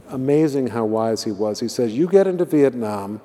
amazing how wise he was. He says, You get into Vietnam,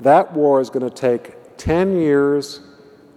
that war is going to take 10 years,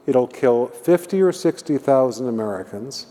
it'll kill 50 or 60,000 Americans.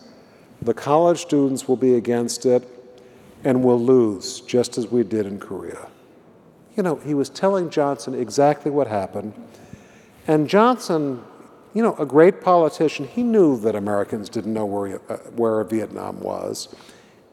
The college students will be against it and we'll lose, just as we did in Korea. You know, he was telling Johnson exactly what happened. And Johnson, you know, a great politician, he knew that Americans didn't know where, uh, where Vietnam was.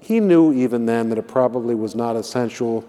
He knew even then that it probably was not essential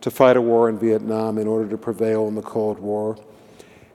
to fight a war in Vietnam in order to prevail in the Cold War.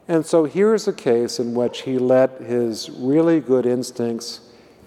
And so here's a case in which he let his really good instincts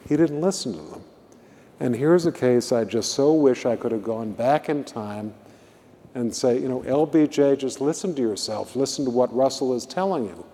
he didn't listen to them. And here's a case I just so wish I could have gone back in time and say, you know, LBJ, just listen to yourself, listen to what Russell is telling you.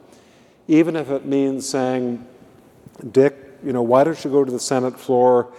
Even if it means saying, Dick, you know, why don't you go to the Senate floor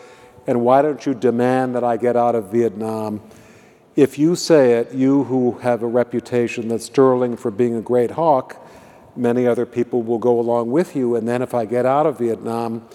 and why don't you demand that I get out of Vietnam? If you say it, you who have a reputation that's sterling for being a great hawk, many other people will go along with you. And then if I get out of Vietnam,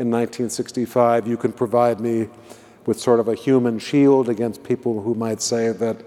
in 1965, you can provide me with sort of a human shield against people who might say that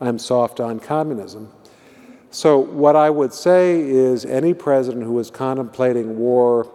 I'm soft on communism. So, what I would say is any president who is contemplating war,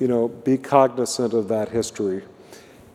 you know, be cognizant of that history.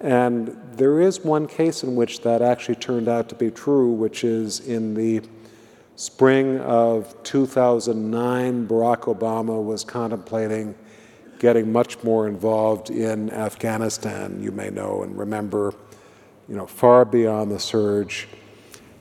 And there is one case in which that actually turned out to be true, which is in the spring of 2009, Barack Obama was contemplating getting much more involved in Afghanistan, you may know and remember, you know, far beyond the surge.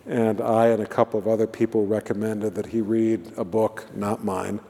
And I and a couple of other people recommended that he read a book, not mine,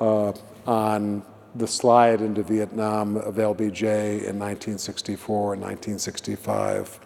uh, on the slide into Vietnam of LBJ in 1964 and 1965.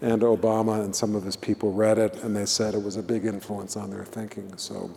And Obama and some of his people read it, and they said it was a big influence on their thinking. So,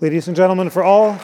ladies and gentlemen, for all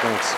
Thanks.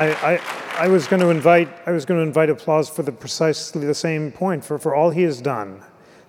I, I, I was going to invite I was going to invite applause for the precisely the same point for, for all he has done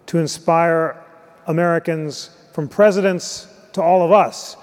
to inspire Americans from presidents to all of us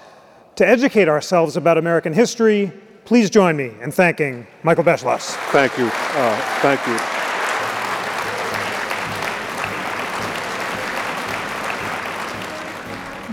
to educate ourselves about American history. Please join me in thanking Michael Beschloss. Thank you. Uh, thank you.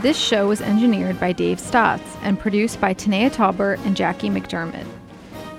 This show was engineered by Dave Stotts and produced by Tanaya Tauber and Jackie McDermott.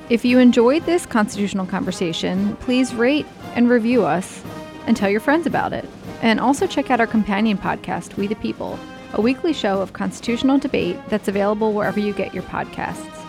If you enjoyed this constitutional conversation, please rate and review us and tell your friends about it. And also check out our companion podcast, We the People, a weekly show of constitutional debate that's available wherever you get your podcasts.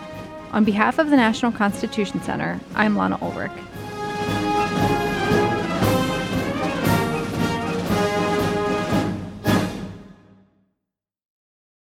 On behalf of the National Constitution Center, I'm Lana Ulrich.